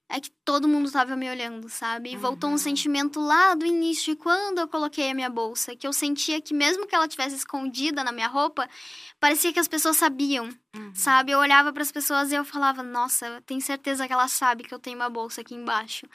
é que todo mundo tava me olhando, sabe? E voltou um Uhum. sentimento lá do início de quando eu coloquei a minha bolsa, que eu sentia que mesmo que ela tivesse escondida na minha roupa, parecia que as pessoas sabiam, Uhum. sabe? Eu olhava para as pessoas e eu falava, nossa, tenho certeza que ela sabe que eu tenho uma bolsa aqui embaixo.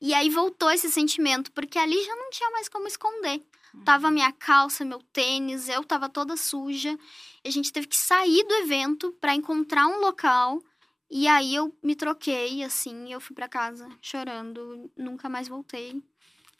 E aí voltou esse sentimento, porque ali já não tinha mais como esconder. Tava minha calça, meu tênis, eu tava toda suja. A gente teve que sair do evento para encontrar um local. E aí eu me troquei, assim, eu fui para casa chorando, nunca mais voltei.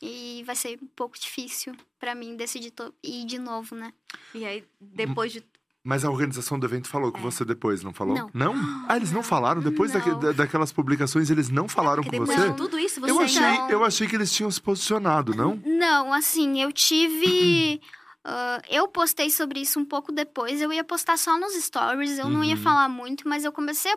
E vai ser um pouco difícil para mim decidir to- ir de novo, né? E aí, depois de. Mas a organização do evento falou com você depois, não falou? Não. Ah, eles não falaram? Depois daque- Não. da- daquelas publicações, eles não falaram Porque com depois você? de tudo isso, você Eu achei, Não. eu achei que eles tinham se posicionado, não? Não, assim, eu tive. ah, eu postei sobre isso um pouco depois. Eu ia postar só nos stories, eu não ia Uhum. falar muito, mas eu comecei a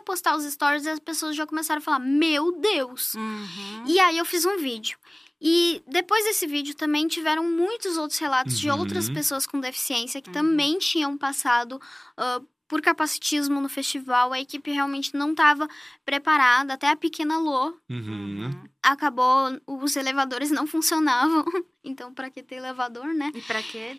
postar os stories e as pessoas já começaram a falar: Meu Deus! Uhum. E aí eu fiz um vídeo. E depois desse vídeo também tiveram muitos outros relatos de outras Uhum. pessoas com deficiência que Uhum. também tinham passado ah, por capacitismo no festival. A equipe realmente não estava preparada. Até a pequena Lô Uhum. acabou, os elevadores não funcionavam. Então, pra que ter elevador, né? E pra quê?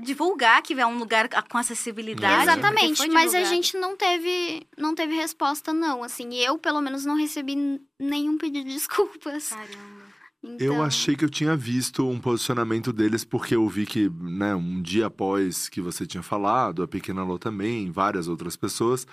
Divulgar que é um lugar com acessibilidade. porque Exatamente, mas a gente não teve, não teve resposta, não. Assim, eu, pelo menos, não recebi nenhum pedido de desculpas. Caramba. Então, Eu achei que eu tinha visto um posicionamento deles, porque eu vi que, né, um dia após que você tinha falado, a Pequena Lô também, várias outras pessoas,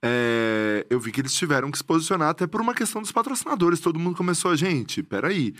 é, eu vi que eles tiveram que se posicionar até por uma questão dos patrocinadores. Todo mundo começou a, gente, peraí.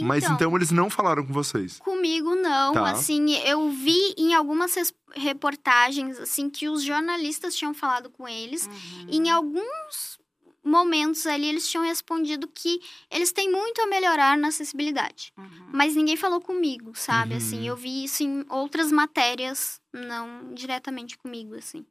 Mas então eles não falaram com vocês. Comigo não, Tá. assim, eu vi em algumas reportagens, assim, que os jornalistas tinham falado com eles. Uhum. Em alguns momentos ali eles tinham respondido que eles têm muito a melhorar na acessibilidade. Uhum. Mas ninguém falou comigo, sabe? Uhum. Assim, eu vi isso em outras matérias, não diretamente comigo, assim.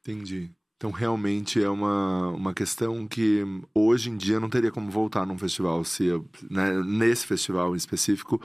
Entendi. Então, realmente é uma, uma questão que hoje em dia não teria como voltar num festival, se né, nesse festival em específico,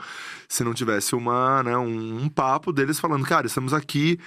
se não tivesse uma, né, um, um papo deles falando, cara, estamos aqui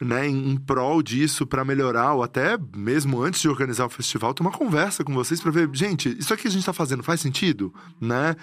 né, em, em prol disso para melhorar, ou até mesmo antes de organizar o festival, ter uma conversa com vocês para ver, gente, isso aqui a gente está fazendo faz sentido, né?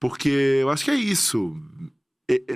Porque eu acho que é isso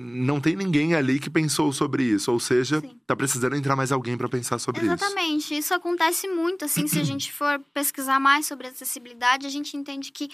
não tem ninguém ali que pensou sobre isso, ou seja, Sim. tá precisando entrar mais alguém para pensar sobre isso. Exatamente, isso acontece muito, assim, se a gente for pesquisar mais sobre acessibilidade, a gente entende que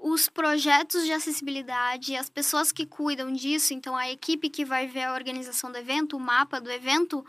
os projetos de acessibilidade, as pessoas que cuidam disso, então a equipe que vai ver a organização do evento, o mapa do evento,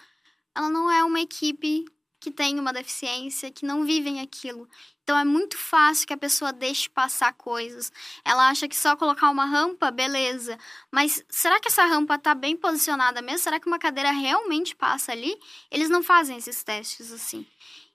ela não é uma equipe que tem uma deficiência, que não vivem aquilo. Então é muito fácil que a pessoa deixe passar coisas. Ela acha que só colocar uma rampa, beleza. Mas será que essa rampa tá bem posicionada mesmo? Será que uma cadeira realmente passa ali? Eles não fazem esses testes assim.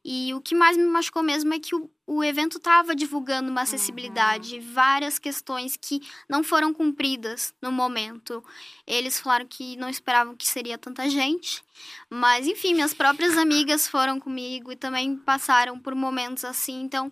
E o que mais me machucou mesmo é que o, o evento estava divulgando uma acessibilidade, várias questões que não foram cumpridas no momento. Eles falaram que não esperavam que seria tanta gente, mas enfim, minhas próprias amigas foram comigo e também passaram por momentos assim, então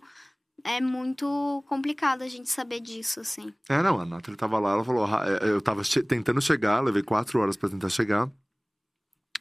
é muito complicado a gente saber disso, assim. É, não, a Nathalie tava lá, ela falou, "Ah, eu tava che- tentando chegar, levei quatro horas pra tentar chegar.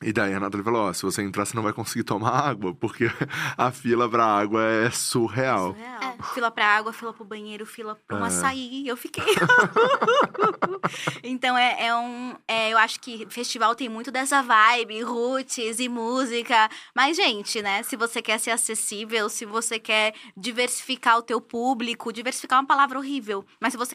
E daí a Nathalie falou, ó, se você entrar, você não vai conseguir tomar água, porque a fila pra água é surreal. Surreal. Fila pra água, fila pro banheiro, fila pra um É. açaí. Eu fiquei. então é, é um. é, eu acho que festival tem muito dessa vibe, roots e música. Mas, gente, né? Se você quer ser acessível, se você quer diversificar o teu público, diversificar é uma palavra horrível. Mas se você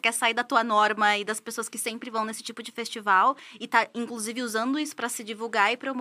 quer sair da tua norma e das pessoas que sempre vão nesse tipo de festival e tá, inclusive, usando isso pra se divulgar e promover,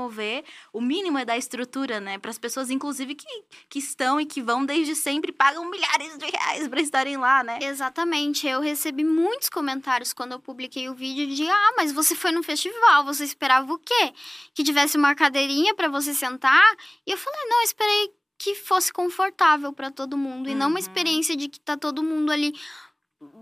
o mínimo é da estrutura, né? Para as pessoas, inclusive, que, que estão e que vão desde sempre, pagam milhares de reais pra estarem lá, né? Exatamente, eu recebi muitos comentários quando eu publiquei o vídeo de ah, mas você foi no festival, você esperava o quê? Que tivesse uma cadeirinha pra você sentar? E eu falei, não, eu esperei que fosse confortável pra todo mundo e não uma Uhum. experiência de que tá todo mundo ali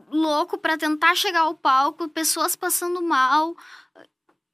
louco pra tentar chegar ao palco, pessoas passando mal.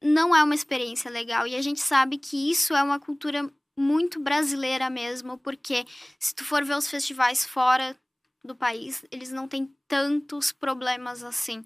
Não é uma experiência legal e a gente sabe que isso é uma cultura muito brasileira mesmo, porque se tu for ver os festivais fora do país, eles não têm tantos problemas assim.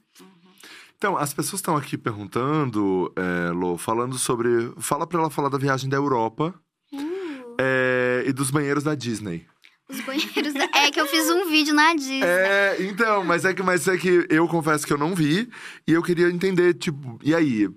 Então, as pessoas estão aqui perguntando, é, Lô, falando sobre... Fala pra ela falar da viagem da Europa Uh, é, e dos banheiros da Disney. os banheiros. da- É que eu fiz um vídeo na Disney. É, então, mas é que, mas é que eu confesso que eu não vi e eu queria entender, tipo, e aí?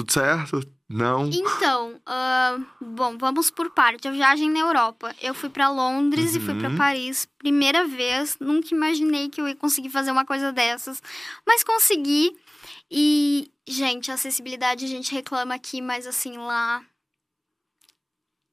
Tudo certo? Não? Então, ah, bom, vamos por parte. A viagem na Europa. Eu fui pra Londres e fui pra Uhum. Paris. Primeira vez. Nunca imaginei que eu ia conseguir fazer uma coisa dessas. Mas consegui. E, gente, a acessibilidade a gente reclama aqui, mas assim, lá.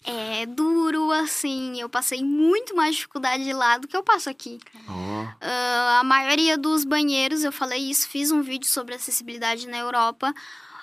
É duro, assim. Eu passei muito mais dificuldade lá do que eu passo aqui. Ó, Ah, a maioria dos banheiros, eu falei isso, fiz um vídeo sobre acessibilidade na Europa.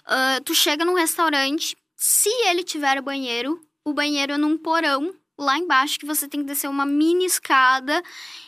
Ah, tu chega num restaurante, se ele tiver banheiro, o banheiro é num porão lá embaixo que você tem que descer uma mini escada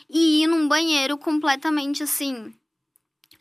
e ir num banheiro completamente assim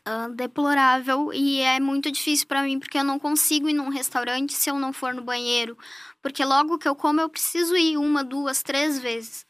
ah, deplorável e é muito difícil pra mim porque eu não consigo ir num restaurante se eu não for no banheiro, porque logo que eu como eu preciso ir uma, duas, três vezes.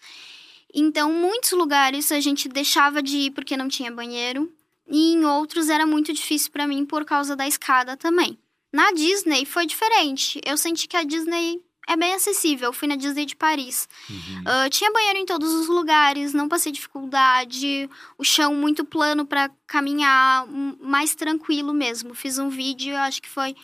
Então, muitos lugares a gente deixava de ir porque não tinha banheiro, e em outros era muito difícil pra mim por causa da escada também. Na Disney foi diferente. Eu senti que a Disney é bem acessível. Eu fui na Disney de Paris. uhum. Ah, tinha banheiro em todos os lugares, não passei dificuldade, o chão muito plano pra caminhar, um- mais tranquilo mesmo. Fiz um vídeo, acho que foi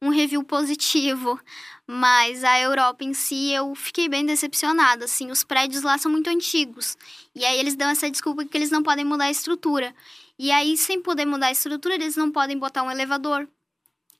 um review positivo, mas a Europa em si eu fiquei bem decepcionada, assim, os prédios lá são muito antigos. E aí eles dão essa desculpa que eles não podem mudar a estrutura. E aí sem poder mudar a estrutura, eles não podem botar um elevador.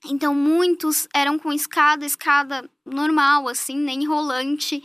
Então muitos eram com escada, escada normal assim, nem rolante.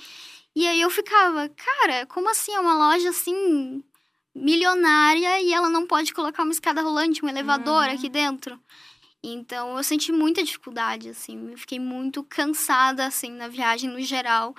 E aí eu ficava, cara, como assim é uma loja assim milionária e ela não pode colocar uma escada rolante, um elevador Uhum. aqui dentro? Então eu senti muita dificuldade assim, eu fiquei muito cansada assim na viagem no geral,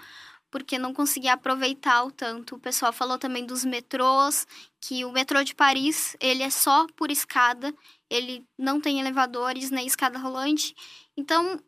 porque não conseguia aproveitar o tanto. O pessoal falou também dos metrôs, que o metrô de Paris, ele é só por escada, ele não tem elevadores nem escada rolante. Então,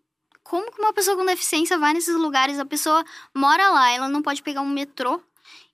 como que uma pessoa com deficiência vai nesses lugares? A pessoa mora lá, ela não pode pegar um metrô.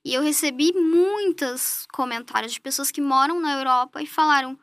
E eu recebi muitos comentários de pessoas que moram na Europa e falaram: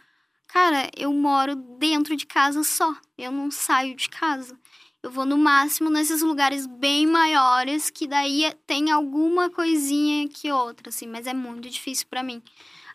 Cara, eu moro dentro de casa só, eu não saio de casa. Eu vou no máximo nesses lugares bem maiores, que daí tem alguma coisinha que outra, assim, mas é muito difícil para mim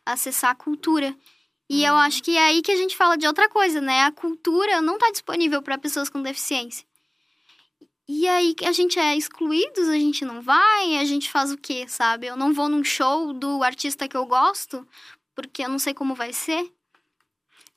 acessar a cultura. E eu acho que é aí que a gente fala de outra coisa, né? A cultura não tá disponível para pessoas com deficiência. E aí a gente é excluídos, a gente não vai, a gente faz o quê, sabe? Eu não vou num show do artista que eu gosto, porque eu não sei como vai ser.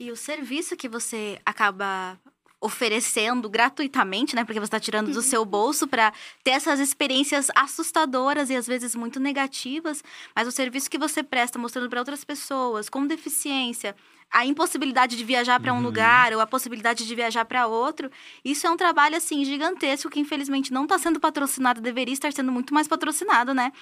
E o serviço que você acaba oferecendo gratuitamente, né? Porque você está tirando do seu bolso para ter essas experiências assustadoras e às vezes muito negativas, mas o serviço que você presta mostrando para outras pessoas com deficiência, a impossibilidade de viajar para um uhum. lugar ou a possibilidade de viajar para outro, isso é um trabalho assim gigantesco que infelizmente não está sendo patrocinado, deveria estar sendo muito mais patrocinado, né?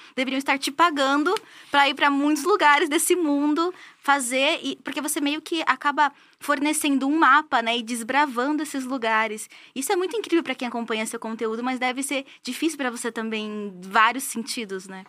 Deveriam estar te pagando para ir para muitos lugares desse mundo fazer e porque você meio que acaba fornecendo um mapa, né, e desbravando esses lugares. Isso é muito incrível para quem acompanha seu conteúdo, mas deve ser difícil para você também em vários sentidos, né?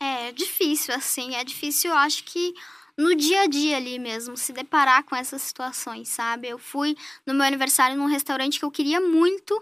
É difícil assim, é difícil, eu acho que no dia a dia ali mesmo, se deparar com essas situações, sabe? Eu fui no meu aniversário num restaurante que eu queria muito,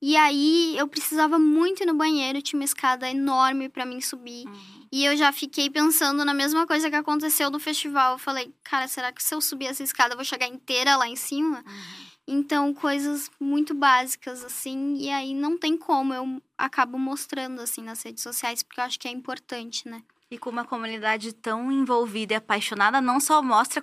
e aí eu precisava muito ir no banheiro, tinha uma escada enorme para mim subir. Uhum. E eu já fiquei pensando na mesma coisa que aconteceu no festival. Eu falei, cara, será que se eu subir essa escada eu vou chegar inteira lá em cima? Uhum. Então, coisas muito básicas, assim, e aí não tem como, eu acabo mostrando, assim, nas redes sociais, porque eu acho que é importante, né? E com uma comunidade tão envolvida e apaixonada, não só mostra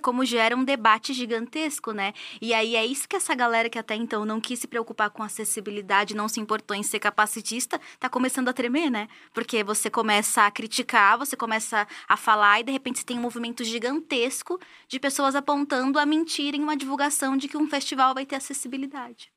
como gera um debate gigantesco, né? E aí é isso que essa galera que até então não quis se preocupar com acessibilidade, não se importou em ser capacitista, tá começando a tremer, né? Porque você começa a criticar, você começa a falar e de repente você tem um movimento gigantesco de pessoas apontando a mentira em uma divulgação de que um festival vai ter acessibilidade.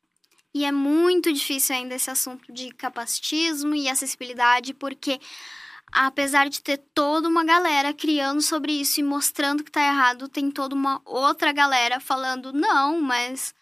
E é muito difícil ainda esse assunto de capacitismo e acessibilidade, porque apesar de ter toda uma galera criando sobre isso e mostrando que tá errado, tem toda uma outra galera falando não, mas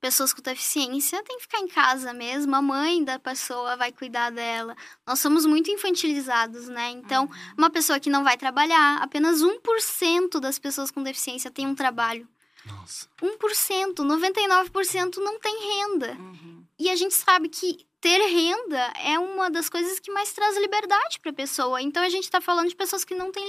pessoas com deficiência têm que ficar em casa mesmo, a mãe da pessoa vai cuidar dela. Nós somos muito infantilizados, né? Então, uhum. uma pessoa que não vai trabalhar, apenas 1% das pessoas com deficiência tem um trabalho. Nossa. 1%, 99% não tem renda. Uhum. E a gente sabe que ter renda é uma das coisas que mais traz liberdade para a pessoa. Então a gente está falando de pessoas que não têm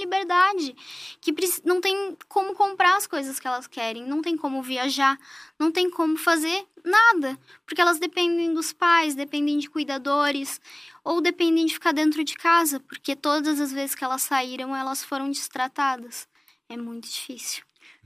liberdade, que não tem como comprar as coisas que elas querem, não tem como viajar, não tem como fazer nada, porque elas dependem dos pais, dependem de cuidadores ou dependem de ficar dentro de casa, porque todas as vezes que elas saíram, elas foram destratadas. É muito difícil.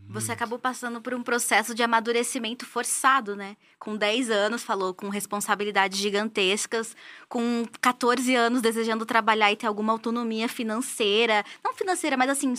Você acabou passando por um processo de amadurecimento forçado, né? Com 10 anos, falou com responsabilidades gigantescas, com 14 anos desejando trabalhar e ter alguma autonomia financeira. Não financeira, mas assim,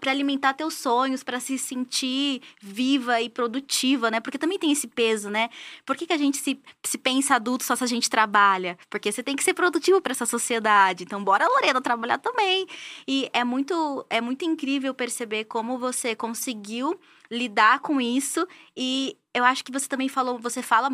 para alimentar teus sonhos, para se sentir viva e produtiva, né? Porque também tem esse peso, né? Por que, que a gente se, se pensa adulto só se a gente trabalha? Porque você tem que ser produtivo para essa sociedade. Então, bora, Lorena, trabalhar também. E é muito, é muito incrível perceber como você conseguiu lidar com isso e eu acho que você também falou, você fala,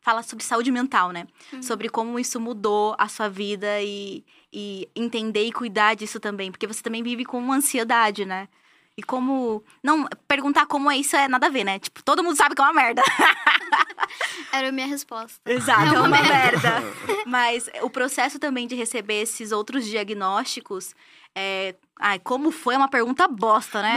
fala sobre saúde mental, né? Uhum. Sobre como isso mudou a sua vida e, e entender e cuidar disso também, porque você também vive com ansiedade, né? E como. Não, perguntar como é isso é nada a ver, né? Tipo, todo mundo sabe que é uma merda. Era a minha resposta. Exato, é uma, uma merda. merda. Mas o processo também de receber esses outros diagnósticos é, ai, como foi é uma pergunta bosta, né?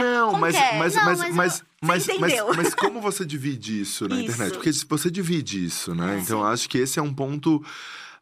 Não, mas, é? mas, Não mas, mas, mas, mas, mas, mas, como você divide isso na isso. internet? Porque você divide isso, né? É, então, eu acho que esse é um ponto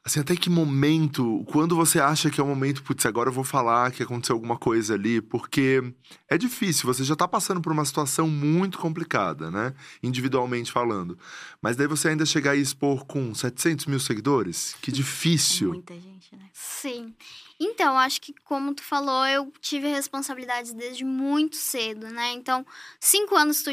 Assim, até que momento, quando você acha que é o momento, putz, agora eu vou falar que aconteceu alguma coisa ali, porque é difícil, você já tá passando por uma situação muito complicada, né? Individualmente falando. Mas daí você ainda chegar e expor com 700 mil seguidores? Que difícil. Muita gente, né? Sim. Então, acho que como tu falou, eu tive responsabilidades desde muito cedo, né? Então, cinco anos tu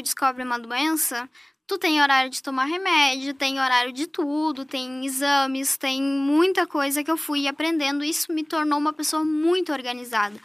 descobre uma doença, tu tem horário de tomar remédio, tem horário de tudo, tem exames, tem muita coisa que eu fui aprendendo. Isso me tornou uma pessoa muito organizada,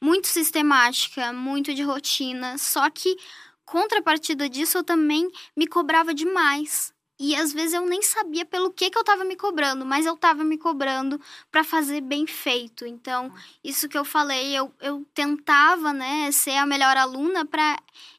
muito sistemática, muito de rotina. Só que, contrapartida disso, eu também me cobrava demais. E às vezes eu nem sabia pelo que, que eu estava me cobrando, mas eu estava me cobrando para fazer bem feito. Então, isso que eu falei, eu, eu tentava, né, ser a melhor aluna para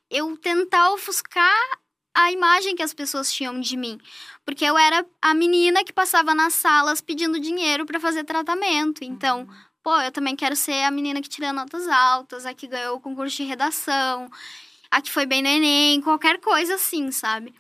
eu tentar ofuscar a imagem que as pessoas tinham de mim. Porque eu era a menina que passava nas salas pedindo dinheiro para fazer tratamento. Então, pô, eu também quero ser a menina que tira notas altas, a que ganhou o concurso de redação, a que foi bem no Enem, qualquer coisa assim, sabe?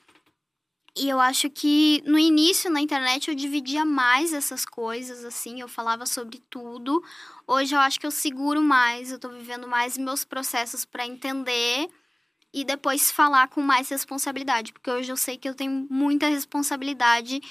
E eu acho que no início na internet eu dividia mais essas coisas, assim, eu falava sobre tudo. Hoje eu acho que eu seguro mais, eu tô vivendo mais meus processos para entender e depois falar com mais responsabilidade, porque hoje eu sei que eu tenho muita responsabilidade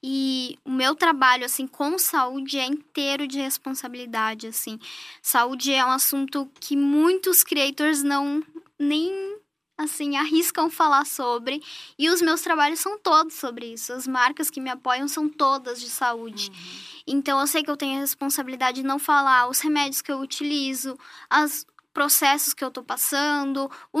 e o meu trabalho assim com saúde é inteiro de responsabilidade, assim. Saúde é um assunto que muitos creators não nem assim arriscam falar sobre, e os meus trabalhos são todos sobre isso. As marcas que me apoiam são todas de saúde. Uhum. Então eu sei que eu tenho a responsabilidade de não falar os remédios que eu utilizo, as processos que eu tô passando, o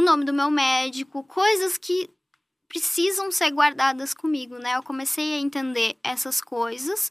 nome do meu médico, coisas que precisam ser guardadas comigo, né? Eu comecei a entender essas coisas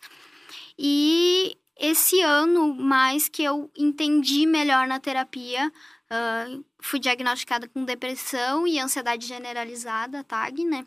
e esse ano mais que eu entendi melhor na terapia, uh, fui diagnosticada com depressão e ansiedade generalizada, TAG, né?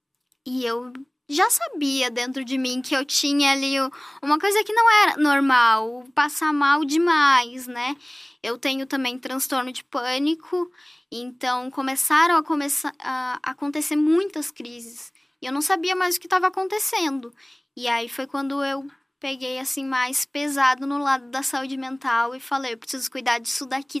E eu já sabia dentro de mim que eu tinha ali uma coisa que não era normal, passar mal demais, né? Eu tenho também transtorno de pânico, então começaram a, começar, a acontecer muitas crises. E eu não sabia mais o que estava acontecendo. E aí foi quando eu peguei assim mais pesado no lado da saúde mental e falei, eu preciso cuidar disso daqui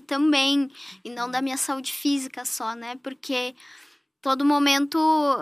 também e não da minha saúde física só, né? Porque todo momento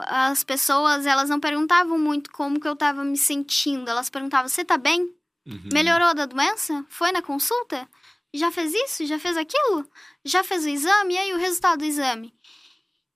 as pessoas, elas não perguntavam muito como que eu estava me sentindo, elas perguntavam: "Você tá bem? Uhum. Melhorou da doença? Foi na consulta?" Já fez isso? Já fez aquilo? Já fez o exame? E aí o resultado do exame?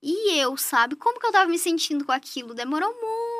E eu, sabe, como que eu tava me sentindo com aquilo? Demorou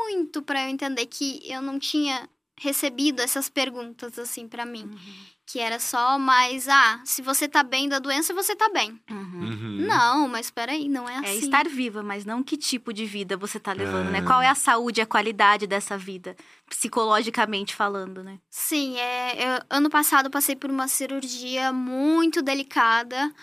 muito para eu entender que eu não tinha recebido essas perguntas assim para mim. Uhum que era só mais, ah, se você tá bem da doença, você tá bem. Uhum. Uhum. Não, mas peraí, não é, é assim. É estar viva, mas não que tipo de vida você tá levando, né? é. né? Qual é a saúde, a qualidade dessa vida, psicologicamente falando, né? Sim, é, eu, ano passado eu passei por uma cirurgia muito delicada,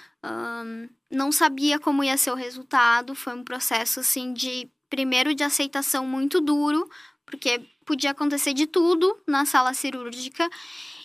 um, não sabia como ia ser o resultado, foi um processo, assim, de, primeiro, de aceitação muito duro, porque podia acontecer de tudo na sala cirúrgica,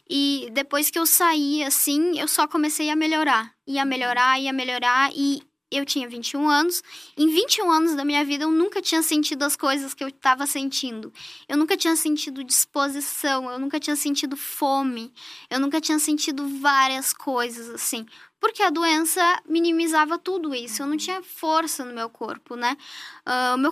e depois que eu saí, assim, eu só comecei a melhorar. Ia melhorar, ia melhorar. E eu tinha 21 anos. Em 21 anos da minha vida, eu nunca tinha sentido as coisas que eu estava sentindo. Eu nunca tinha sentido disposição, eu nunca tinha sentido fome, eu nunca tinha sentido várias coisas assim. Porque a doença minimizava tudo isso. Eu não tinha força no meu corpo, né? Uh, o meu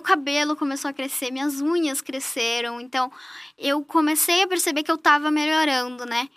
cabelo começou a crescer, minhas unhas cresceram. Então, eu comecei a perceber que eu estava melhorando, né?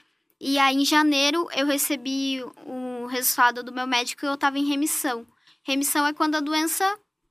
E aí, em janeiro, eu recebi o resultado do meu médico e eu estava em remissão. Remissão é quando a doença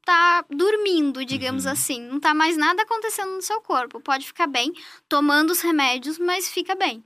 tá dormindo, digamos uhum. assim. Não tá mais nada acontecendo no seu corpo. Pode ficar bem, tomando os remédios, mas fica bem.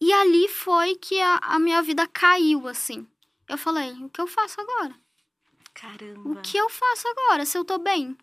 E ali foi que a, a minha vida caiu, assim. Eu falei, o que eu faço agora? Caramba. O que eu faço agora, se eu tô bem?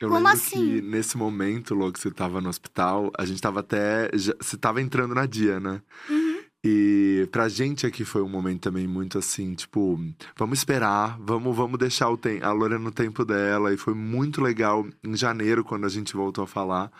Eu Como assim? que nesse momento, logo que você tava no hospital, a gente tava até. Já, você tava entrando na dia, né? Uhum. E pra gente aqui foi um momento também muito assim, tipo, vamos esperar, vamos, vamos deixar o tempo, a Lorena no tempo dela. E foi muito legal em janeiro, quando a gente voltou a falar.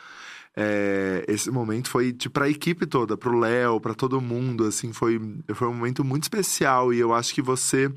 É, esse momento foi tipo, pra equipe toda, pro Léo, para todo mundo, assim, foi, foi um momento muito especial e eu acho que você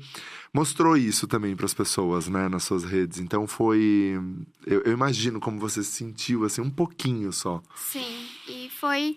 mostrou isso também para as pessoas, né, nas suas redes. Então foi, eu, eu, imagino como você se sentiu, assim, um pouquinho só. Sim, e foi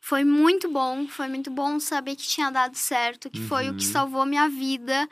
foi muito bom, foi muito bom saber que tinha dado certo, que uhum. foi o que uhum. salvou minha vida.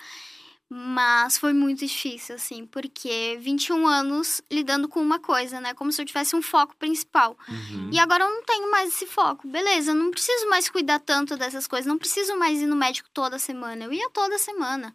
Mas foi muito difícil, assim, porque 21 anos lidando com uma coisa, né? Como se eu tivesse um foco principal. Uhum. E agora eu não tenho mais esse foco. Beleza, eu não preciso mais cuidar tanto dessas coisas, não preciso mais ir no médico toda semana. Eu ia toda semana.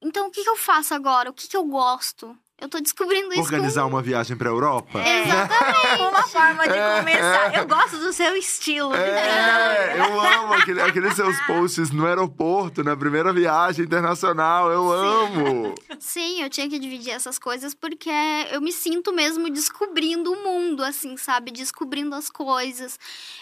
Então, o que, que eu faço agora? O que, que eu gosto? Eu tô descobrindo isso. Organizar com... uma viagem pra Europa? É. Exatamente. Uma forma de É, começar. é. Eu gosto do seu estilo. É, eu amo aquele- aqueles seus posts no aeroporto, na primeira viagem internacional. Eu amo. Sim, eu tinha que dividir essas coisas porque eu me sinto mesmo descobrindo o mundo, assim, sabe? Descobrindo as coisas.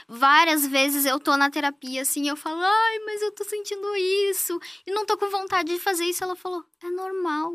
Várias vezes eu tô na terapia, assim, eu falo, ai, mas eu tô sentindo isso. E não tô com vontade de fazer isso. Ela falou, é normal.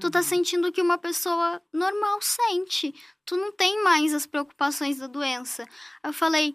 Tu tá sentindo o que uma pessoa normal sente. Tu não tem mais as preocupações da doença. Eu falei,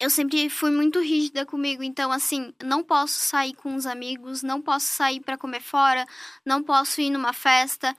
eu sempre fui muito rígida comigo, então assim, não posso sair com os amigos, não posso sair pra comer fora, não posso ir numa festa.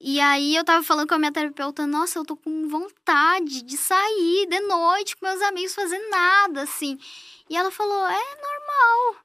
E aí eu tava falando com a minha terapeuta, nossa, eu tô com vontade de sair de noite com meus amigos fazer nada, assim. E ela falou, é normal.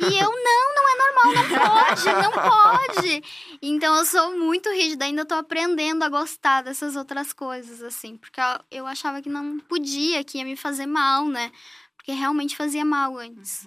E eu, não, não é normal, não pode, não pode. Então eu sou muito rígida, ainda tô aprendendo a gostar dessas outras coisas, assim. Porque eu- achava que não podia, que ia me fazer mal, né? Porque realmente fazia mal antes.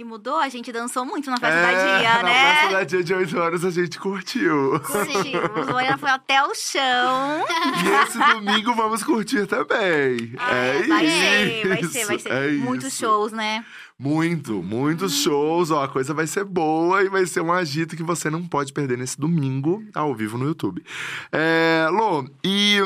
E mudou, a gente dançou muito na festa É, da dia, na né? festa da dia de 8 horas a gente curtiu. Curtimos. Mariana foi até o chão. E esse domingo vamos curtir também. é vai isso. ser, vai ser, vai ser. é Muitos isso. shows, né? Muito, muitos shows. Ó, a coisa vai ser boa e vai ser um agito que você não pode perder nesse domingo ao vivo no YouTube. É, Lô, e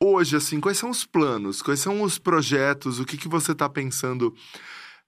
hoje, assim, quais são os planos? Quais são os projetos? O que, que você tá pensando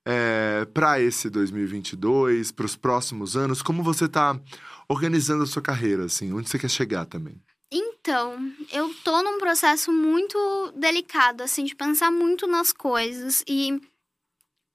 é, para esse 2022, para os próximos anos? Como você tá organizando a sua carreira, assim? Onde você quer chegar também? Então, eu tô num processo muito delicado, assim, de pensar muito nas coisas. E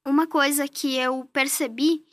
uma coisa que eu percebi,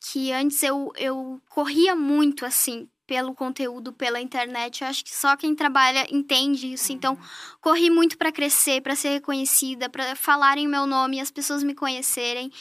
que antes eu, eu corria muito, assim, pelo conteúdo, pela internet. Eu acho que só quem trabalha entende isso. Então, corri muito pra crescer, pra ser reconhecida, pra falarem meu nome e as pessoas me conhecerem.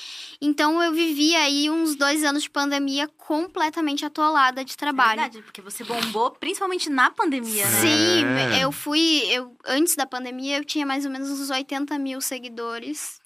Então, eu vivi aí uns dois anos de pandemia completamente atolada de É trabalho. verdade, porque você bombou principalmente na pandemia, né? Sim, É. eu fui. Eu, antes da pandemia, eu tinha mais ou menos uns 80 mil seguidores.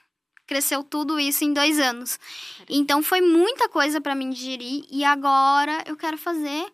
Cresceu tudo isso em dois anos. Então foi muita coisa pra mim digerir. E agora eu quero fazer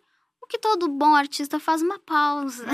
que todo bom artista faz uma pausa.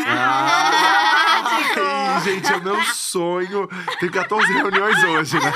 Ai, gente, é meu sonho. Tem 14 reuniões hoje, né?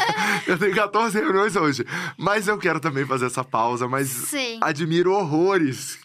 Eu tenho 14 reuniões hoje. Mas eu quero também fazer essa pausa, mas Sim. admiro horrores.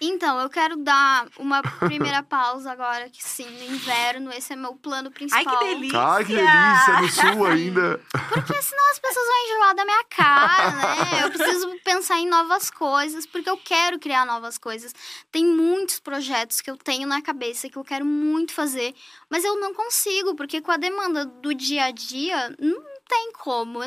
Então, eu quero dar uma primeira pausa agora, que sim, no inverno. Esse é meu plano Ai, principal. que delícia! Ai, que delícia, no sul ainda. Porque senão as pessoas vão enjoar da minha cara, né? Eu preciso pensar em novas coisas, porque eu quero criar novas coisas. Tem muitos projetos que eu tenho na cabeça que eu quero muito fazer, mas eu não consigo, porque com a demanda do dia a dia, não tem como.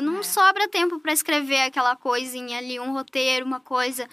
Não É. sobra tempo pra escrever aquela coisinha ali, um roteiro, uma coisa.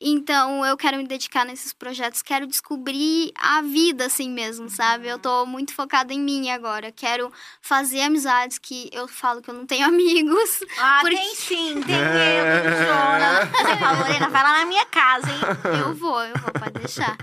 Então, eu quero me dedicar nesses projetos, quero descobrir a vida assim mesmo, sabe? Eu tô muito focada em mim agora. Quero fazer amizades que eu falo que eu não tenho amigos. Ah, Porque- tem sim, tem eu, tem Jonas. Você falou, Lorena, vai lá na minha casa, hein? Eu vou, eu vou, pode deixar.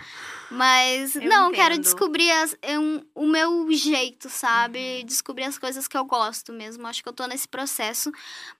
Mas, Eu não, quero entendo. descobrir as- é um- o meu jeito, sabe? Descobrir as coisas que eu gosto mesmo. Acho que eu tô nesse processo.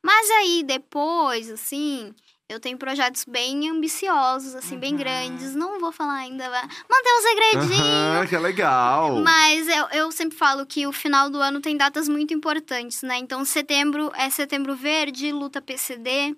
Mas aí, depois, assim, eu tenho projetos bem ambiciosos, assim, bem Uhum. grandes. Não vou falar ainda, vai- manter um segredinho. Aham, que legal. Mas eu, eu sempre falo que o final do ano tem datas muito importantes, né? Então, setembro é setembro verde, luta PCD.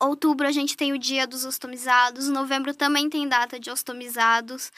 Outubro a gente tem o dia dos ostomizados. Novembro também tem data de ostomizados.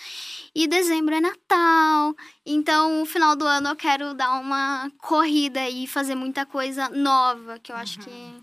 E dezembro é Natal. Então, no final do ano eu quero dar uma corrida e fazer muita coisa nova, que eu acho que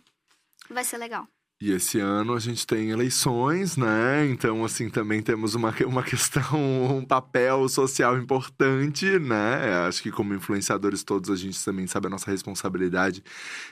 vai ser legal. E esse ano a gente tem eleições, né? Então, assim, também temos uma, uma questão, um papel social importante, né? Acho que como influenciadores todos, a gente também sabe a nossa responsabilidade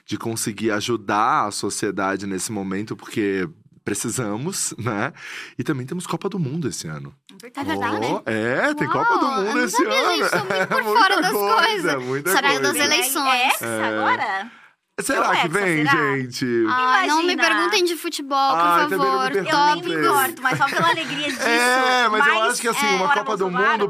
de conseguir ajudar a sociedade nesse momento, porque precisamos, né? E também temos Copa do Mundo esse ano. É verdade? Oh, é, tem Uau, Copa do Mundo esse sabia, ano. gente, tô muito por Muita fora das coisa, coisas. Coisa. das eleições. É essa É. agora? Será que essa, vem, será? gente? Ai, não me perguntem de futebol, Ai, por também não me favor. Eu nem me importo, mas só pela alegria disso. É, mas eu Mas, acho que assim, é, uma Copa do Mundo,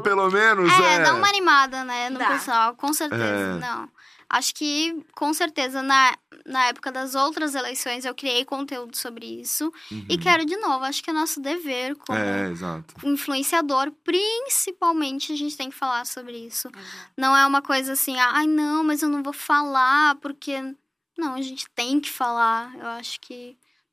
pelo menos, É, é. dá uma animada, né, no Dá. pessoal, com certeza. É. Não. Acho que, com certeza, na, na época das outras eleições eu criei conteúdo sobre isso. E Uhum. quero de novo, acho que é nosso dever como É, exato. influenciador, principalmente a gente tem que falar sobre isso. Não é uma coisa assim, ai não, mas eu não vou falar porque não, a gente tem que falar. Eu acho que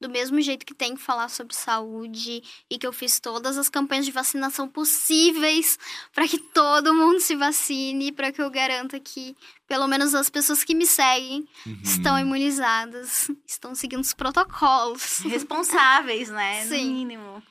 do mesmo jeito que tem que falar sobre saúde e que eu fiz todas as campanhas de vacinação possíveis para que todo mundo se vacine, para que eu garanta que pelo menos as pessoas que me seguem Uhum. estão imunizadas, estão seguindo os protocolos. Responsáveis, né? No Sim. mínimo.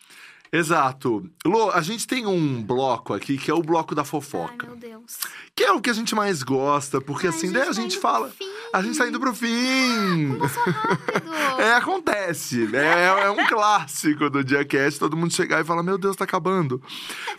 Exato. Lô, a gente tem um bloco aqui que é o bloco da Ai, fofoca. meu Deus. Que é o que a gente mais gosta, porque Ai, assim, daí a tá gente fala. fim. A gente tá indo pro fim. Passou rápido. É, acontece. É, é um clássico do Diacast, todo mundo chegar e falar, meu Deus, tá acabando.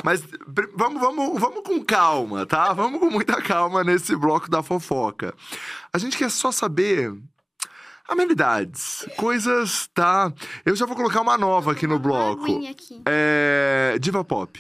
Mas vamos, vamos, vamos com calma, tá? Vamos com muita calma nesse bloco da fofoca. A gente quer só saber amenidades, coisas, tá? Eu já vou colocar uma nova aqui no bloco. aqui. É. Diva Pop.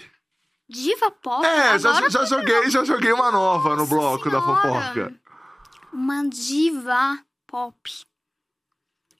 Diva pop? É, já, Agora já joguei, já joguei uma nova no Nossa bloco da Senhora. fofoca. Uma diva pop.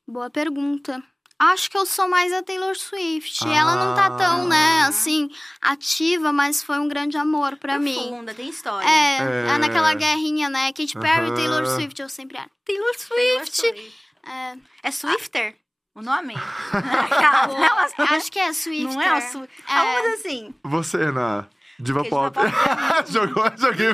Boa pergunta. Acho que eu sou mais a Taylor Swift. Ela não tá tão, né, Ah. assim, ativa, mas foi um grande amor pra mim. Profunda, tem história. É, É. é naquela guerrinha, né? Katy Perry, Aham. Taylor Swift, eu sempre era. Taylor Taylor Swift! Swift. É, É Swifter? O nome? não, acho que é Swift. não é o Swift. É. Coisa assim. Você, Ana. Diva Que Pop. Diva Pop Jogou, joguei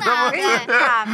pra você. É, tá.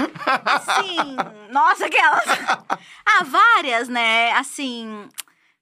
Assim, nossa, aquelas. Ah, várias, né? Assim.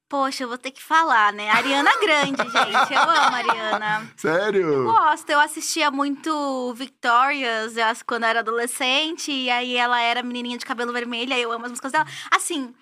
Poxa, eu vou ter que falar, né? Ariana Grande, gente. Eu amo a Ariana. Sério? Gosto, eu assistia muito Victorious eu acho, quando eu era adolescente, e aí ela era menininha de cabelo vermelho, aí eu amo as músicas dela. Assim,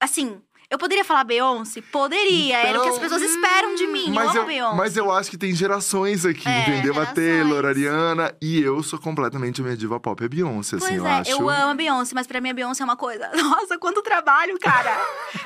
assim, eu poderia falar Beyoncé? Poderia, era o que as Então, pessoas esperam de mim. Mas eu amo eu, Beyoncé. mas eu acho que tem gerações aqui, É, entendeu? A gerações. Taylor, a Ariana. E eu sou completamente a minha diva pop. É Beyoncé, assim, Pois eu é, acho. eu amo a Beyoncé, mas pra mim a Beyoncé é uma coisa. Nossa, quanto trabalho, cara!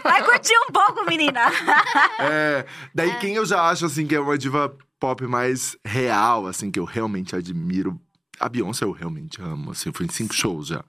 Vai curtir um pouco, menina! É, daí quem eu já acho, assim, que é uma diva pop mais real, assim, que eu realmente admiro. A Beyoncé eu realmente amo, assim, eu fui em cinco shows já.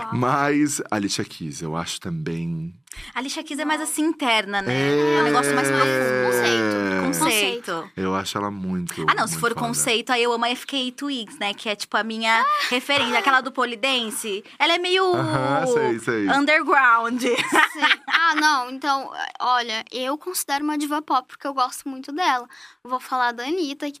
Mas a Alicia Keys, eu acho também. A Alicia Keys é mais assim interna, né? É. É um negócio mais profundo. Conceito. Conceito. Eu acho ela muito. Ah, não, se muito for o foda. conceito, aí eu amo a FK Twigs, né? Que é tipo a minha referência, aquela do polidense. Ela é meio Aham, sei, sei. underground. Sim. Ah, não, então, olha, eu considero uma diva pop porque eu gosto muito dela. Vou falar da Anitta, que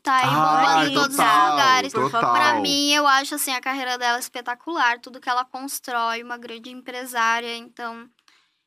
tá aí Ah, bombando em todos os lugares. por favor. total. Pra mim, eu acho assim a carreira dela espetacular, tudo que ela constrói, uma grande empresária, então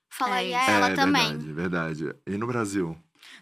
falaria isso. ela é, também. verdade, verdade. E no Brasil?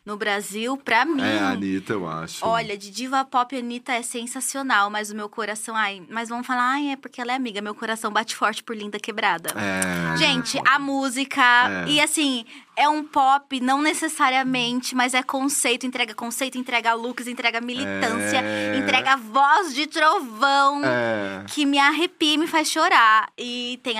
No Brasil, pra mim. É, a Anitta, eu acho. Olha, de diva pop, a Anitta é sensacional, mas o meu coração. Ai, mas vão falar, ai, é porque ela é amiga. Meu coração bate forte por Linda Quebrada. É. Gente, a música. É. E assim, é um pop, não necessariamente, mas é conceito. Entrega conceito, entrega looks, entrega militância, É. entrega voz de trovão. É. Que me arrepia e me faz chorar. E tem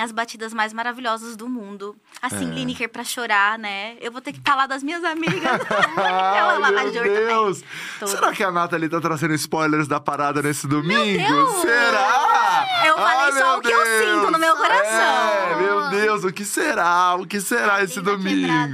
as batidas mais maravilhosas do mundo. Assim, É. Lineker pra chorar, né? Eu vou ter que falar das minhas amigas. Eu Ai, meu. Deus! Será que a Nathalie tá trazendo spoilers da parada nesse domingo? Deus! Será? Eu falei Ai, só o que eu Deus! sinto no meu coração. É, meu Deus, o que será? O que será esse Linda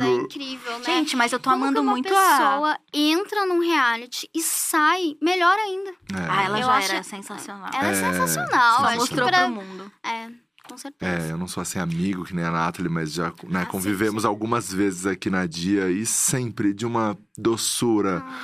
É incrível, né? Gente, mas eu tô Como amando que uma muito a. pessoa entra num reality e sai melhor ainda. É. Ah, ela Eu já acho- era sensacional. Ela é, É, sensacional. Só acho mostrou pra... pro mundo. É, com certeza. É, eu não sou assim amigo que nem a Nathalie, mas já né, Ah, convivemos sim, sim. algumas vezes aqui na Dia e sempre de uma doçura Ah.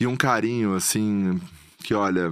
e um carinho, assim, que olha,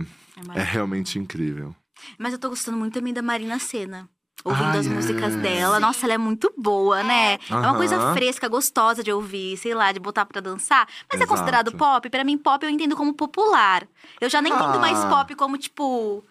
É é realmente incrível. Mas eu tô gostando muito também da Marina Senna. Ouvindo Ai, as é. músicas dela. Sim. Nossa, ela é muito boa, né? É uma coisa fresca, gostosa de ouvir, sei lá, de botar pra dançar. Mas é Exato. considerado pop? Pra mim, pop eu entendo como popular. Eu já nem entendo Ah. mais pop como, tipo,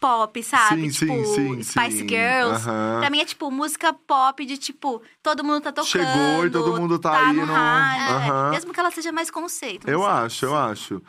pop, sabe? Sim, tipo, sim, sim, Spice. Girls. Aham. Pra mim é tipo música pop de tipo, todo mundo tá tocando. Chegou e todo mundo tá aí no no- é. Mesmo que ela seja mais conceito. Eu acho, eu acho.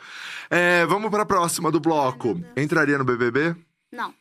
É, vamos pra próxima do bloco. Entraria no BBB? Não.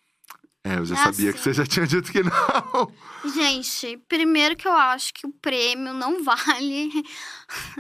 É, eu já Ah, sabia que sim. você já tinha dito que não. Gente, primeiro que eu acho que o prêmio não vale.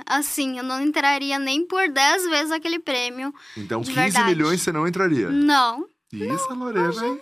Assim, eu não entraria nem por 10 vezes aquele prêmio. Então, De 15 verdade. milhões você não entraria. Não. Isso, Lorena, hein?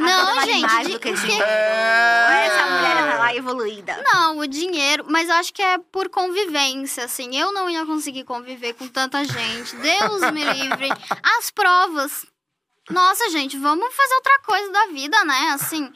Não, Tá gente, mais de- do que porque- dinheiro. É. Essa mulher tá lá evoluída. Não, o dinheiro, mas eu acho que é por convivência, assim. Eu não ia conseguir conviver com tanta gente. Deus me livre. As provas. Nossa, gente, vamos fazer outra coisa da vida, né? Assim,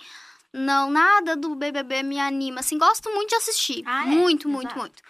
não, nada do BBB me anima. Assim, gosto muito de assistir. Ah, é? muito, muito, Exato. muito.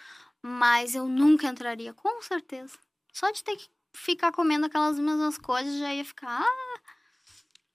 Mas eu nunca entraria, com certeza. Só de ter que ficar comendo aquelas mesmas coisas já ia ficar. Ah,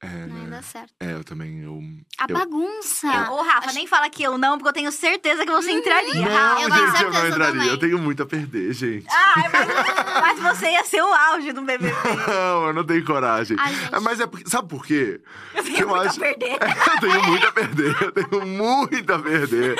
É, não ia né? dar certo. É, eu também. Eu, A eu- bagunça. Eu- Ô, Rafa, nem fala que eu não, porque eu tenho certeza que você entraria. Não, Rafa. eu tenho gente, eu não entraria. também. Eu tenho muito a perder, gente. Ai, mas, mas você ia ser o auge do BBB. Não, eu não tenho coragem. Ai, gente. É, Mas é porque. Sabe por quê? Eu tenho muito acho- a perder. Eu tenho muito a perder, eu tenho muito a perder.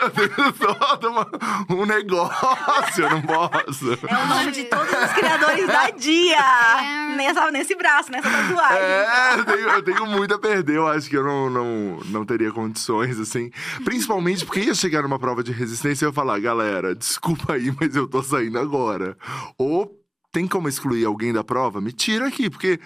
Eu tenho todo uma- um negócio, eu não posso. É o nome de todos os criadores da dia. É. Nessa, nesse braço, nessa tatuagem. É, eu tenho, eu tenho muito a perder. Eu acho que eu não, não, não teria condições, assim. Principalmente porque ia chegar numa prova de resistência e eu falar, galera, desculpa aí, mas eu tô saindo agora. Ou tem como excluir alguém da prova? Me tira aqui, porque.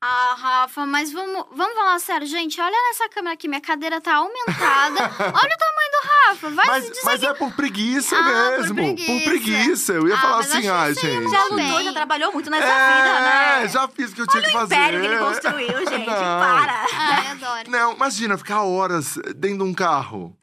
Ah, Rafa, mas vamos, vamos falar sério, gente. Olha nessa câmera aqui, minha cadeira tá aumentada. Olha o tamanho do Rafa. Vai Mas, se dizer mas que... é por preguiça Ah, por mesmo. preguiça. preguiça. Eu ia Ah, falar assim, ah, que gente. Já lutou, já trabalhou muito nessa é, vida, né? já fiz o que eu tinha Olha que o fazer. império que ele construiu, gente. Não. Para. Ai, adoro. Não, imagina ficar horas dentro de um carro.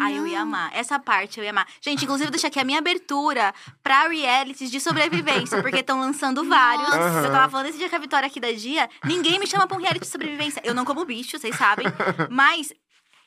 Ai, eu ia amar. Essa parte eu ia amar. Gente, inclusive, deixa aqui a minha abertura pra realities de sobrevivência, porque estão lançando vários. Nossa. Eu tava falando esse dia com a Vitória aqui da Dia, ninguém me chama pra um reality de sobrevivência. Eu não como bicho, vocês sabem. Mas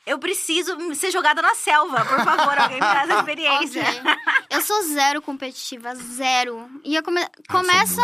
eu preciso ser jogada na selva, por favor, alguém me traz a experiência. Ok. Eu sou zero competitiva, zero. E eu come... começa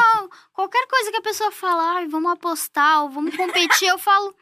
qualquer coisa que a pessoa fala, ai, vamos apostar ou vamos competir, eu falo,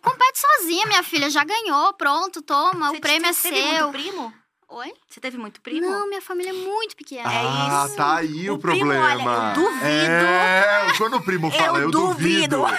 compete sozinha, minha filha, já ganhou, pronto, toma, Você o prêmio é você teve seu. muito primo? Oi? Você teve muito primo? Não, minha família é muito pequena. ah, isso. tá aí o, O primo, problema. olha, eu duvido. É, quando o primo fala, eu, Eu duvido. duvido.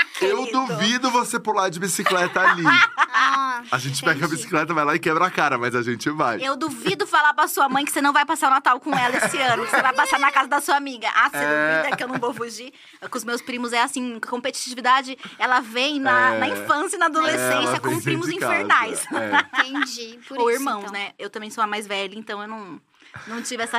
Eu duvido você pular de bicicleta ali. Ah, A gente pega a entendi. bicicleta, vai lá e quebra a cara, mas a gente vai. Eu duvido falar pra sua mãe que você não vai passar o Natal com ela esse ano. que Você vai passar na casa da sua amiga. Ah, você É. duvida que eu não vou fugir? Com os meus primos é assim, competitividade, ela vem na, É. na infância e na adolescência Ela com primos infernais. É. Entendi. Por Ou isso, irmãos, então. né? Eu também sou a mais velha, então eu não, não tive essa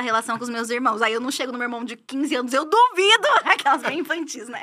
relação com os meus irmãos. Aí eu não chego no meu irmão de 15 anos, eu duvido! Aquelas bem infantis, né?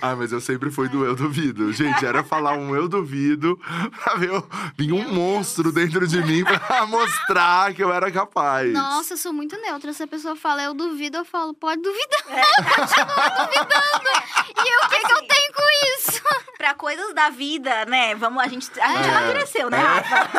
Ah, mas eu sempre fui do eu duvido. Gente, era falar um eu duvido pra ver eu- vir um Meu monstro dentro de mim pra mostrar que eu era capaz. Nossa, eu sou muito neutra. Se a pessoa fala eu duvido, eu falo, pode duvidar. É. Continuo duvidando. E o que, que eu tenho com isso? Pra coisas da vida, né? Vamos, a gente, a gente É. amadureceu, né, Rafa?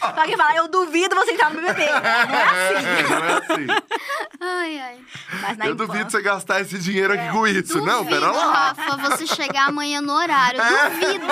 Só que fala, eu duvido você entrar no BBB. Não é assim. É, não é assim. Ai, ai. Mas na eu infância- duvido você gastar esse dinheiro aqui com isso. Não, Duvido, pera lá. Rafa, você chegar amanhã no horário. É. Duvido.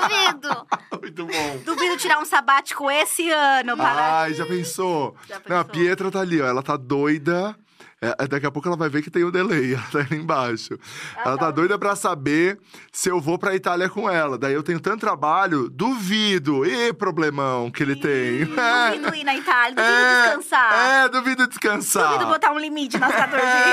Duvido. Muito bom. Duvido tirar um sabático esse ano para. Ai, já pensou? Já Não, a pensou? Pietra tá ali, ó. Ela tá doida. É, daqui a pouco ela vai ver que tem o delay, ela tá ali embaixo. ela tá doida pra saber se eu vou pra Itália com ela. Daí eu tenho tanto trabalho, duvido. E problemão que ele tem. Duvido ir na Itália, duvido É, descansar. É, duvido descansar. Duvido botar um limite nas 14 É,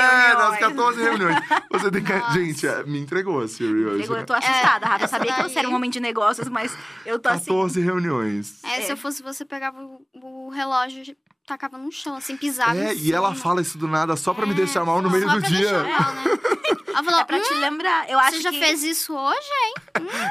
reuniões. nas 14 reuniões. Você tem que. Gente, é, me entregou a Siri hoje. Chegou, eu tô assustada, É, Rafa. Eu sabia que você era um daí- homem de negócios, mas eu tô assim. 14 reuniões. É, se eu fosse você, pegava o, o relógio tacava no chão, assim, pisava. É, em e ela fala isso do nada só pra me É, deixar mal no meio só do pra dia. mal, né? Ela falou, É pra te "Hum, lembrar. Eu acho você já que... fez isso hoje, hein?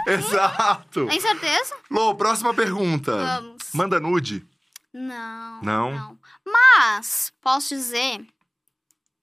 Exato. Tem certeza? Lô, próxima pergunta. Vamos. Manda nude. Não, Não? Mas, posso dizer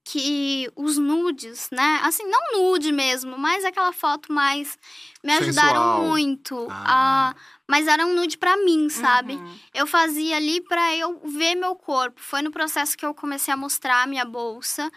que os nudes, né? Assim, não nude mesmo, mas aquela foto mais... Me ajudaram Sensual. muito. Ah. a- Mas era um nude pra mim, sabe? Uhum. Eu fazia ali pra eu ver meu corpo. Foi no processo que eu comecei a mostrar a minha bolsa.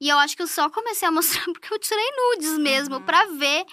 E eu acho que eu só comecei a mostrar porque eu tirei nudes mesmo, Uhum. pra ver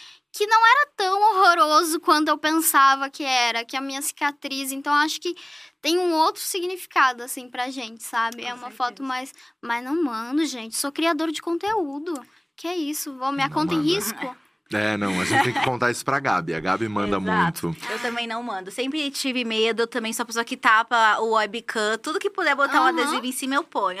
que não era tão horroroso quanto eu pensava que era, que a minha cicatriz. Então, acho que tem um outro significado, assim, pra gente, sabe? é Com uma certeza. foto mais. Mas não mando, gente. Sou criador de conteúdo. Que é isso? Vou minha Não conta em risco? É, não, a gente tem que contar isso pra Gabi. A Gabi manda Exato. muito. Eu também não mando. Sempre tive medo, eu também sou a pessoa que tapa o webcam. Tudo que puder botar um Aham. adesivo em cima, eu ponho.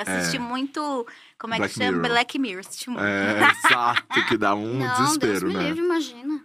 Assisti muito. Como é Black que chama? Mirror. Black Mirror. Assisti muito. É, exato, que dá um não, desespero, Deus me né? livre, imagina.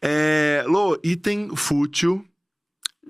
É, Lô, item fútil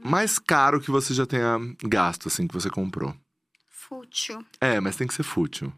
mais caro que você já tenha gasto, assim, que você comprou. Fútil. É, mas tem que ser fútil.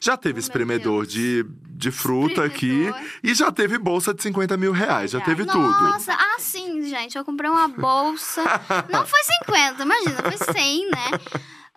Já teve meu espremedor de, de fruta aqui Espremedor. e já teve bolsa de 50 mil reais, já teve tudo. Nossa, ah, sim, gente. Eu comprei uma bolsa. Não foi 50, imagina, foi 100, né?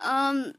Hum,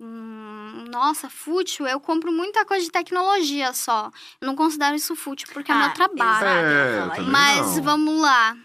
hum, nossa, fútil. Eu compro muita coisa de tecnologia só. Eu não considero isso fútil porque é Ah, meu trabalho. É. Mas não. vamos lá.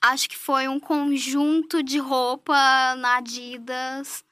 Acho que foi um conjunto de roupa na Adidas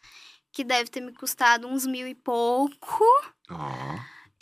que deve ter me custado uns mil e pouco. Ó.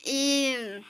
E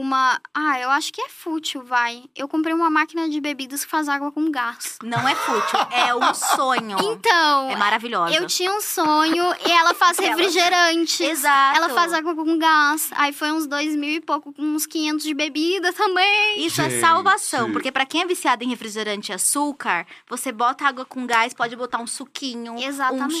uma. Ah, eu acho que é fútil, vai. Eu comprei uma máquina de bebidas que faz água com gás. Não é fútil, é um sonho. Então, É maravilhosa. eu tinha um sonho e ela faz Ela- refrigerante. Exato. Ela faz água com gás. Aí foi uns dois mil e pouco, com uns 500 de bebida também. Isso é Gente. salvação, porque pra quem é viciado em refrigerante e açúcar, você bota água com gás, pode botar um suquinho, um Exatamente.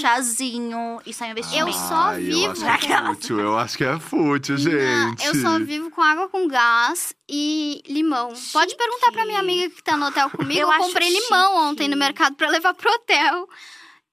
chazinho. Isso é um investimento. Eu só vivo Eu acho que é fútil, eu acho que é fútil, Não, gente. eu só vivo com água com gás e limão. Pode Chique. perguntar pra minha amiga que tá no hotel comigo. Eu Eu, comprei limão chique. ontem no mercado pra levar pro hotel.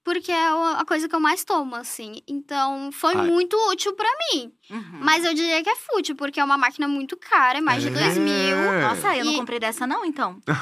Porque é o- a coisa que eu mais tomo, assim. Então, foi Ai. muito útil pra mim. Uhum. Mas eu diria que é fútil, porque é uma máquina muito cara, é mais de É. 2 mil. Nossa, eu não E- comprei dessa não, então. Você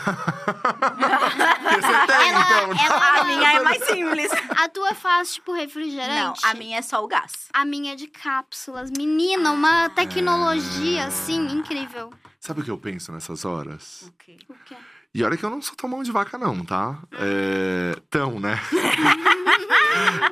tem, Ela- então. ela- A minha é mais simples. A tua faz, tipo, Não, refrigerante? a minha é só o gás. A minha é de cápsulas. Menina, uma tecnologia, assim, incrível. Sabe o que eu penso nessas horas? Ok. O quê? E olha que eu não sou tão mão de vaca, não, tá? É. Tão, né?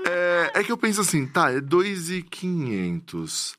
é, é que eu penso assim, tá, é 2,500.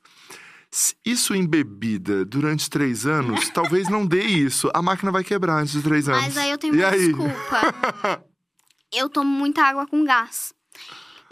Se Isso em bebida durante três anos, talvez não dê isso. A máquina vai quebrar antes de três anos. Mas aí eu tenho e uma aí? desculpa. eu tomo muita água com gás.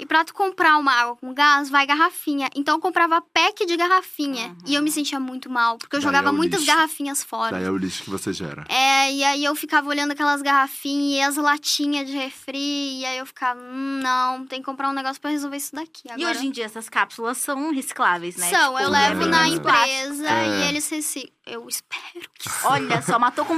E pra tu comprar uma água com gás, vai garrafinha. Então eu comprava pack de garrafinha. E eu me sentia muito mal, porque eu Daí jogava é muitas lixo. garrafinhas fora. Daí é o lixo que você gera. É, e aí eu ficava olhando aquelas garrafinhas e as latinhas de refri. E aí eu ficava, hum, não, tem que comprar um negócio pra resolver isso daqui. Agora, E hoje em dia essas cápsulas são recicláveis, né? são, eu Tipo, levo é na empresa É. e eles reciclam. Eu espero que sim. Olha só, matou com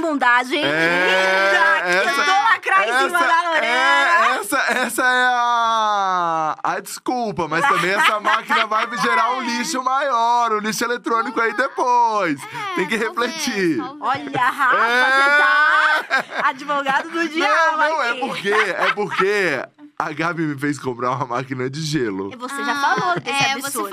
bondade, hein? É, Eita, essa- eu lacrar em cima da orelha. é, essa, essa é a, a desculpa, mas também essa máquina vai gerar um lixo maior, um lixo eletrônico aí depois. Tem que É, talvez, refletir. talvez. Olha, Rafa, É. você tá advogado do Não, diabo não, é aqui. porque, é porque a Gabi me fez comprar uma máquina de gelo. E Você já Ah, falou desse É, absurdo. você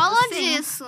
falou sim. disso.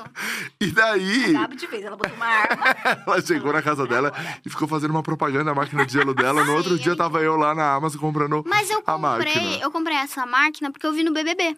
E daí, A Gabi te fez, ela botou uma arma. ela chegou na casa dela e ficou fazendo uma propaganda da máquina de gelo dela. No outro dia tava eu lá na Amazon comprando Mas eu a comprei, eu comprei essa máquina porque eu vi no BBB.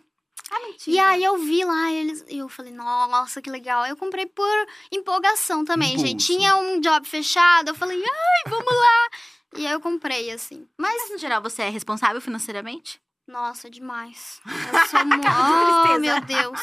Ah, mentira. E aí eu vi lá eles, e eu falei, nossa, que legal. Eu comprei por empolgação também, Impulso. gente. Tinha um job fechado, eu falei, ai, vamos lá. E aí eu comprei assim. Mas Mas, no geral, você é responsável financeiramente? Nossa, demais. Eu sou muito, oh, tristeza. meu Deus.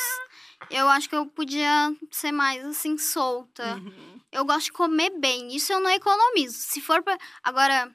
Eu acho que eu podia ser mais assim solta. Uhum. Eu gosto de comer bem. Isso eu não economizo. Se for pra. Agora,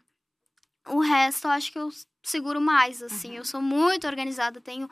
o resto eu acho que eu seguro mais, assim. Uhum. Eu sou muito organizada. Tenho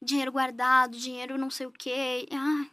dinheiro guardado, dinheiro não sei o quê. Ah,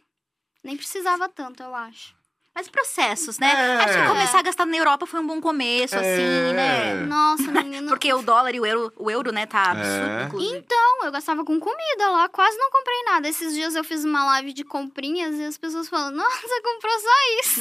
nem precisava tanto, eu acho. Mas processos, né? É. Acho que começar a gastar na Europa foi um bom começo, É. assim, né? Nossa, menina. Porque o dólar e o euro, o euro né, tá absurdo, É. Então, eu gastava com comida lá, quase não comprei nada. Esses dias eu fiz uma live de comprinhas e as pessoas falam, nossa, comprou só isso.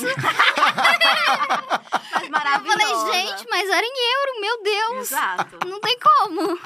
Mas Eu maravilhoso. falei, gente, mas era em euro, meu Deus. Exato. Não tem como.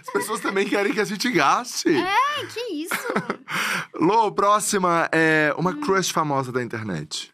As pessoas também querem que a gente gaste. Ai, que isso? Lô, próxima é uma crush famosa da internet.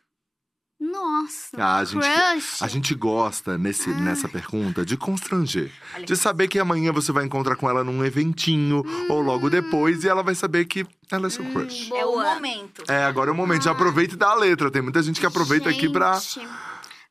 Nossa. Ah, a gente, crush. a gente gosta nesse, nessa pergunta de constranger. Olha De saber que amanhã você vai encontrar com ela num eventinho ou logo depois e ela vai saber que ela é seu crush. Hum, É o Boa. momento. É, agora é o momento. Já aproveita e dá a letra. Tem muita gente que aproveita aqui pra. Gente.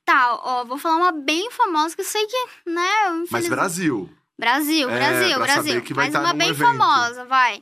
Tá, ó, vou falar uma bem famosa que eu sei que, né, Mas. Brasil. Brasil, É, Brasil, pra Brasil. saber que vai Mas tá uma num bem evento. famosa, vai.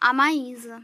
A Maísa.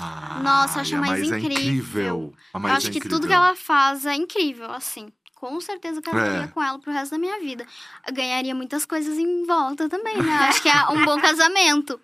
Ah, Nossa, eu acho a mais Mais é incrível. incrível. A Eu mais acho é que tudo incrível. que ela faz é incrível, assim. Com certeza eu casaria É. com ela pro resto da minha vida. Eu ganharia muitas coisas em volta também, né? Acho que é um bom casamento.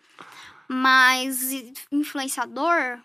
Mas influenciador?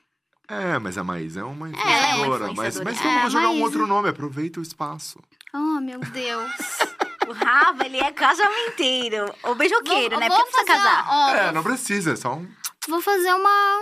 É, mas a Maísa é uma é uma influenciadora. mas, influenciadora. mas É, vamos jogar um Maísa. outro nome, aproveita o espaço. Oh, meu Deus. O Rafa, ele é casamenteiro. Ou beijoqueiro, Vou- né? Porque precisa fazer- casar. ó, é, não precisa, é só um. vou fazer uma.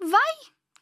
Vai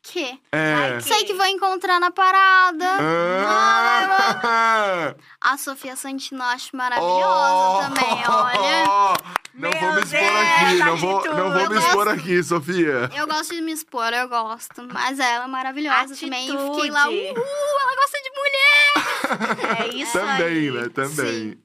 que? É. Vai Sei que vou encontrar na parada. Ah! A Sofia Santino acho maravilhosa também, olha. Não Meu vou me expor Deus, aqui, não vou, atitude. não vou Eu me expor gosto. aqui, Sofia. Eu gosto de me expor, eu gosto. Mas ela é maravilhosa também. Eu fiquei lá, Atitude. uhul, ela gosta de mulher. É isso Também, aí. né? Também.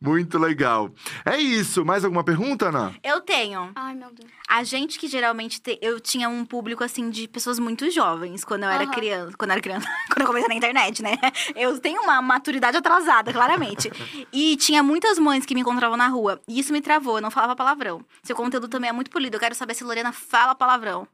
Muito legal. É isso. Mais alguma pergunta, Ana? Eu tenho. Ai, meu Deus. A gente que geralmente te- eu tinha um público assim de pessoas muito jovens quando eu era Aham. criança, quando eu era criança, quando eu comecei na internet, né? Eu tenho uma maturidade atrasada, claramente. E tinha muitas mães que me encontravam na rua, e isso me travou, eu não falava palavrão. Seu conteúdo também é muito polido, eu quero saber se Lorena fala palavrão.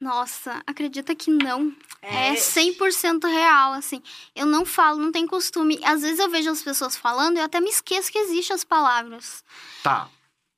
Nossa, acredita que não. É, É. 100% real, assim. Eu não falo, não tenho costume. Às vezes eu vejo as pessoas falando e eu até me esqueço que existem as palavras. Tá.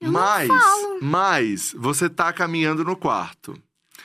Eu mas, mas, você tá caminhando no quarto.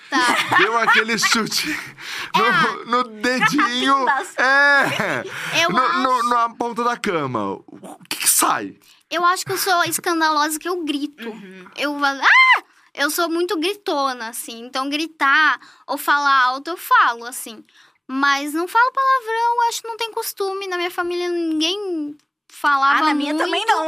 Tá. Deu aquele chute no, no dedinho. É! Eu no, acho, no- na ponta da cama. O que, que sai? eu acho que eu sou escandalosa que eu grito. Uhum. Eu falo, ah! Eu sou muito gritona, assim. Então, gritar ou falar alto, eu falo, assim. Mas não falo palavrão, acho que não tem costume. Na minha família, ninguém falava Ah, na minha muito. também não.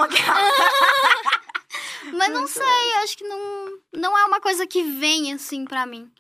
Mas não sei, acho que não, não é uma coisa que vem, assim, pra mim.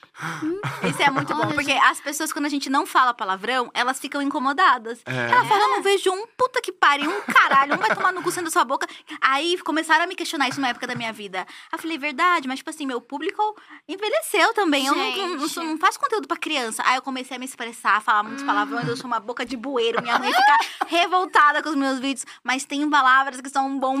Isso é muito bom, Olha, porque as pessoas, quando a gente não fala palavrão, elas ficam incomodadas. É. Ela fala, eu não vejo um puta que pariu, um caralho, um vai tomar no cu sendo da sua boca. Aí começaram a me questionar isso numa época da minha vida. Aí eu falei, verdade, mas tipo assim, meu público envelheceu também. Eu não, não, não, faço conteúdo pra criança. Aí eu comecei a me expressar, a falar muitos palavrões, eu sou uma boca de bueiro, minha mãe fica revoltada com os meus vídeos. Mas tem palavras que são um bom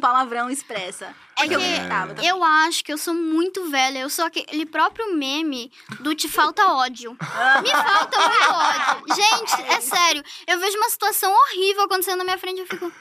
palavrão expressa. É Porque eu que também. eu acho que eu sou muito velha. Eu sou aquele próprio meme do te falta ódio. Me falta muito ódio. Gente, é sério. Eu vejo uma situação horrível acontecendo na minha frente e eu fico.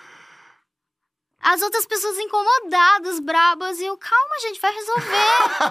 As outras pessoas incomodadas, brabas, e eu, calma, gente, vai resolver.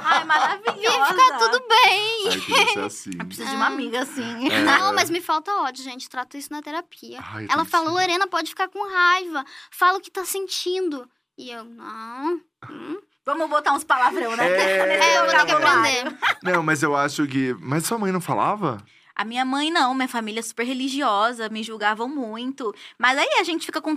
Ai, E maravilhosa. ficar tudo bem. Ai, que isso é assim. Eu preciso de uma amiga assim. É. Não, mas me falta ódio, gente. Trato isso na terapia. Ai, Ela tem fala, que- Lorena, pode ficar com raiva. Fala o que tá sentindo. E eu, não. hum. Vamos botar uns palavrão, né? É. É, eu vou ter que aprender. Não, mas eu acho que. Mas sua mãe não falava? A minha mãe não, minha família é super religiosa, me julgavam muito. Mas aí a gente fica com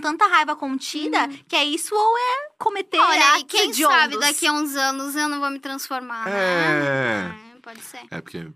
tanta raiva contida que é isso ou é cometer. Olha, e atos quem hediondos. sabe daqui a uns anos eu não vou me transformar, É. né? É, Pode ser. É porque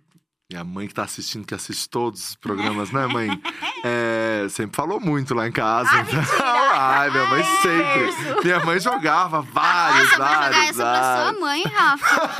minha mãe que tá assistindo, que assiste todos os programas, né, mãe? É, sempre falou muito lá em casa. Ah, mentira! Ai, minha mãe Ai, sempre. berço. Minha mãe jogava vários, Nossa, eu vou jogar vários, essa pra sua vários. mãe, Rafa.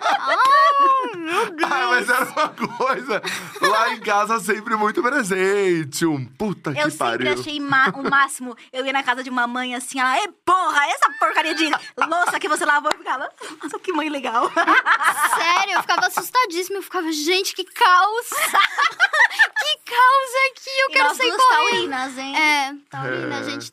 Ai, meu Deus. Ah, mas era uma coisa lá em casa sempre muito presente. Um puta Eu que sempre pariu. achei ma- o máximo. Eu ia na casa de uma mãe assim, ela, e porra, essa porcaria de louça que você lavou. Eu ficava, nossa, que mãe legal. Sério, eu ficava assustadíssima. Eu ficava, gente, que caos. que caos aqui, eu E quero nós sair duas correndo. taurinas, hein? É, Taurina, É. a gente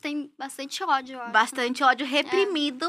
tem bastante ódio, eu acho. Bastante ódio reprimido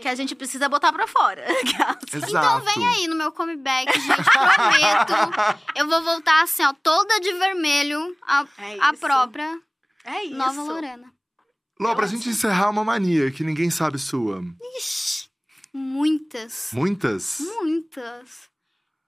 que a gente precisa botar pra fora. Exato. Então vem aí no meu comeback, gente, prometo. Eu vou voltar assim, ó, toda de vermelho, a, É a própria É isso. nova Lorena. Lô, pra gente encerrar uma mania que ninguém sabe sua. Ixi, muitas. Muitas? Muitas.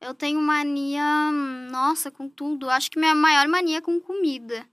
Eu tenho mania, nossa, com tudo. Acho que minha maior mania é com comida.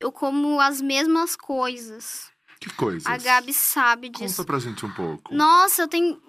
Eu como as mesmas coisas. Que coisas? A Gabi sabe disso. Conta pra gente um pouco. Nossa, eu tenho.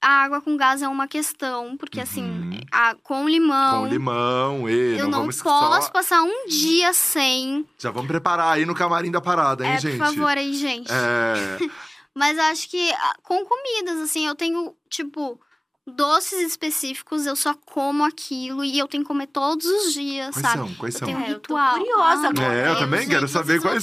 A água com gás é uma questão, porque Uhum. assim, a, com limão. Com limão, e Eu não, não posso só... passar um dia sem. Já vamos preparar aí no camarim da parada, hein, É, gente? por favor aí, gente. É... Mas acho que ah, com comidas, assim, eu tenho, tipo, doces específicos, eu só como aquilo e eu tenho que comer todos os dias, Quais sabe? são? Quais Eu são? tenho um É, eu tô ritual. curiosa Ah, agora. É, eu Deus, também gente, quero saber quais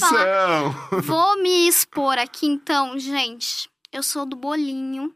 são. Vou me expor aqui então, gente. Eu sou do bolinho.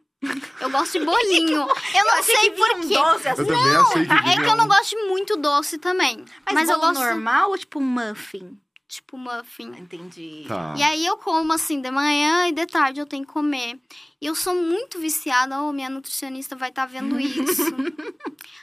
Eu gosto de bolinho. Eu não achei sei por um quê. doce assim. Eu que É que eu não um- gosto de muito doce também. Mas, Mas, eu gosto normal ou tipo muffin? Tipo muffin. Entendi. Tá. E aí eu como assim, de manhã e de tarde eu tenho que comer. E eu sou muito viciada, oh, minha nutricionista vai estar vendo isso.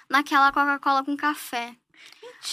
Naquela Coca-Cola com café.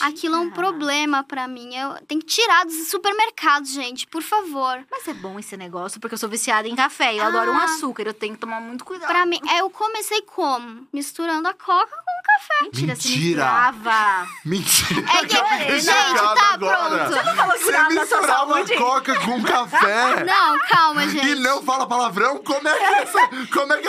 Aquilo é um Mentira. problema pra mim. Eu tenho que tirar dos supermercados, gente, por favor. Mas é bom esse negócio, porque eu sou viciada em café. Eu adoro um Ah. açúcar, eu tenho que tomar muito cuidado. Pra mim, é, eu comecei como? Misturando a Coca com Mentira, se Mentira. misturava. Mentira! É que- eu fiquei gente, tá, agora. pronto. Você não falou que Você misturava saúde? coca com café Não, calma, gente. e não fala palavrão? Como é que essa, como é que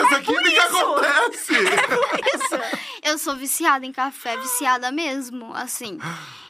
essa química isso. acontece? Isso. Eu sou viciada em café, viciada mesmo, assim.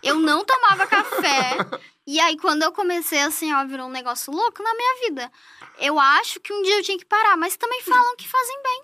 Eu não tomava café. E aí, quando eu comecei, assim, ó, virou um negócio louco na minha vida. Eu acho que um dia eu tinha que parar, mas também falam que fazem bem.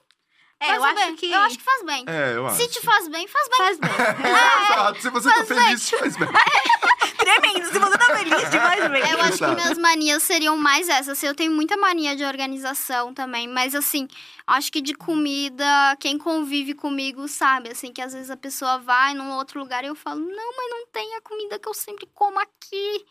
É, Faz eu o acho bem. que. Eu acho que faz bem. É, eu acho. Se te faz bem, faz bem. Faz bem. Exato. Se você tá bem. feliz, faz bem. Tremendo. Se você tá feliz, faz bem. Eu acho que minhas manias seriam mais essas. Assim, eu tenho muita mania de organização também, mas assim, acho que de comida, quem convive comigo sabe, assim, que às vezes a pessoa vai num outro lugar e eu falo, não, mas não tem a comida que eu sempre como aqui.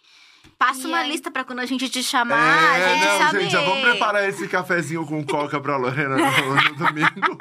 Passa E uma aí? lista pra quando a gente te chamar, a É, gente não, saber. gente, já vamos preparar esse cafezinho com coca pra Lorena no, no domingo.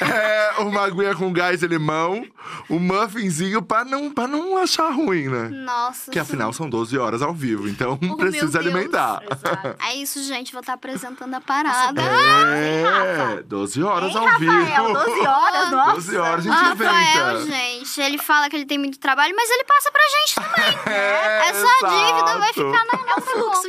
É, uma aguinha com gás e limão, um muffinzinho pra não, pra não achar ruim, né? Nossa. Que afinal são 12 horas ao vivo, então Oh, precisa alimentar. Exato. É isso, gente, vou estar apresentando a parada. É, Rafa? 12 horas Hein, ao Rafael? vivo. 12 horas, nossa. 12 horas, a O gente Rafael, inventa. gente, ele fala que ele tem muito trabalho, mas ele passa pra gente também. É, Essa dívida vai ficar na É o fluxo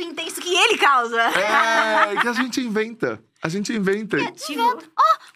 intenso que ele causa. É, que a gente inventa. A gente inventa. Criativo.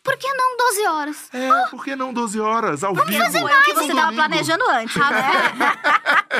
Por que não 12 horas? É, por que não 12 horas ao vivo? Foi o que você No tava domingo. planejando antes, né?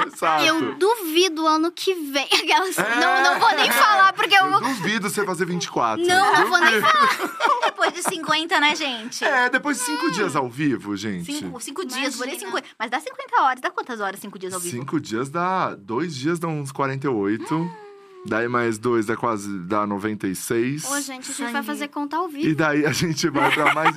Exato. Eu duvido ano que vem. Aquelas... É. Não, não vou nem falar, porque eu Eu vou. duvido você fazer 24. Não, não vou nem Duvido. Depois de 50, né, gente? É, depois de cinco dias ao vivo, gente. Cinco, cinco dias, morei Imagina. 50. Mas dá 50 horas. Dá quantas horas cinco dias ao vivo? Cinco dias dá. Dois dias dá uns 48. Daí mais dois dá quase. dá 96. Ô, gente, a gente Sangue. vai fazer conta ao E vivo. daí a gente vai pra mais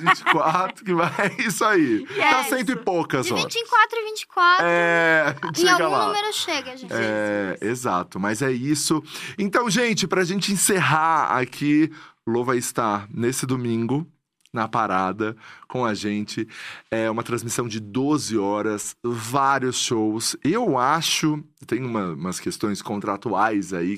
24, que vai. Isso aí. Tá Yes. cento e poucas De horas. 24 e 24. É, em algum lá. número chega, gente. É, exato, mas é isso. Então, gente, pra gente encerrar aqui, Lô vai estar nesse domingo na parada com a gente. É uma transmissão de 12 horas, vários shows. Eu acho, tem uma- umas questões contratuais aí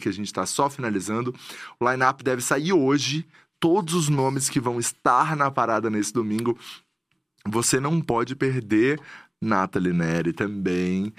que a gente tá só finalizando. O line-up deve sair hoje. Todos os nomes que vão estar na parada nesse domingo. Você não pode perder. Nathalie Neri também.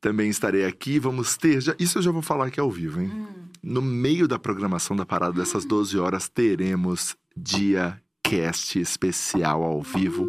Também estarei aqui. Vamos ter. Já, isso eu já vou falar aqui ao vivo, hein? No meio da programação da parada dessas 12 horas, teremos dia cast especial ao vivo.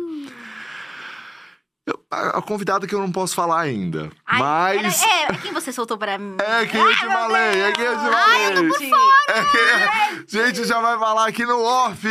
Eu- a, a convidada que eu não posso falar ainda. Ai, mas. era- é, quem você soltou pra mim? É quem eu te falei, é quem eu te falei. Ai, eu tô por É que- gente, já vai falar aqui no off.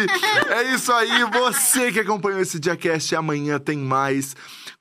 É isso aí. Você que acompanhou esse Diacast, amanhã tem mais.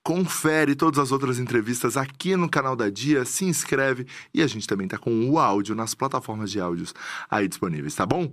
Confere todas as outras entrevistas aqui no canal da Dia, se inscreve e a gente também tá com o áudio nas plataformas de áudios aí disponíveis, tá bom?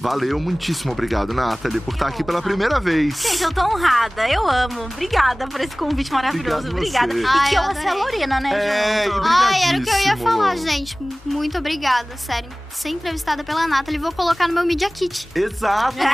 Valeu, muitíssimo obrigado, Nathalie, por estar aqui pela primeira vez. Gente, eu tô honrada. Eu amo. Obrigada por esse convite maravilhoso. Obrigado Obrigada. você. E Ai, que eu honra ser a. Lorena, né, É, junto? Ai, era o que eu ia falar, gente. Muito obrigada, sério. Ser entrevistada pela Nathalie, vou colocar no meu Media Kit. Exato!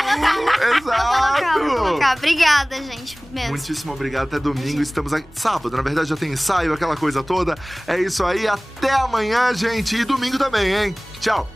Vou colocar, vou exato! colocar. Obrigada, gente, mesmo. Muitíssimo obrigado. Até domingo. Estamos aqui. Sábado, na verdade, já tem ensaio, aquela coisa toda. É isso aí. Até amanhã, gente. E domingo também, hein? Tchau.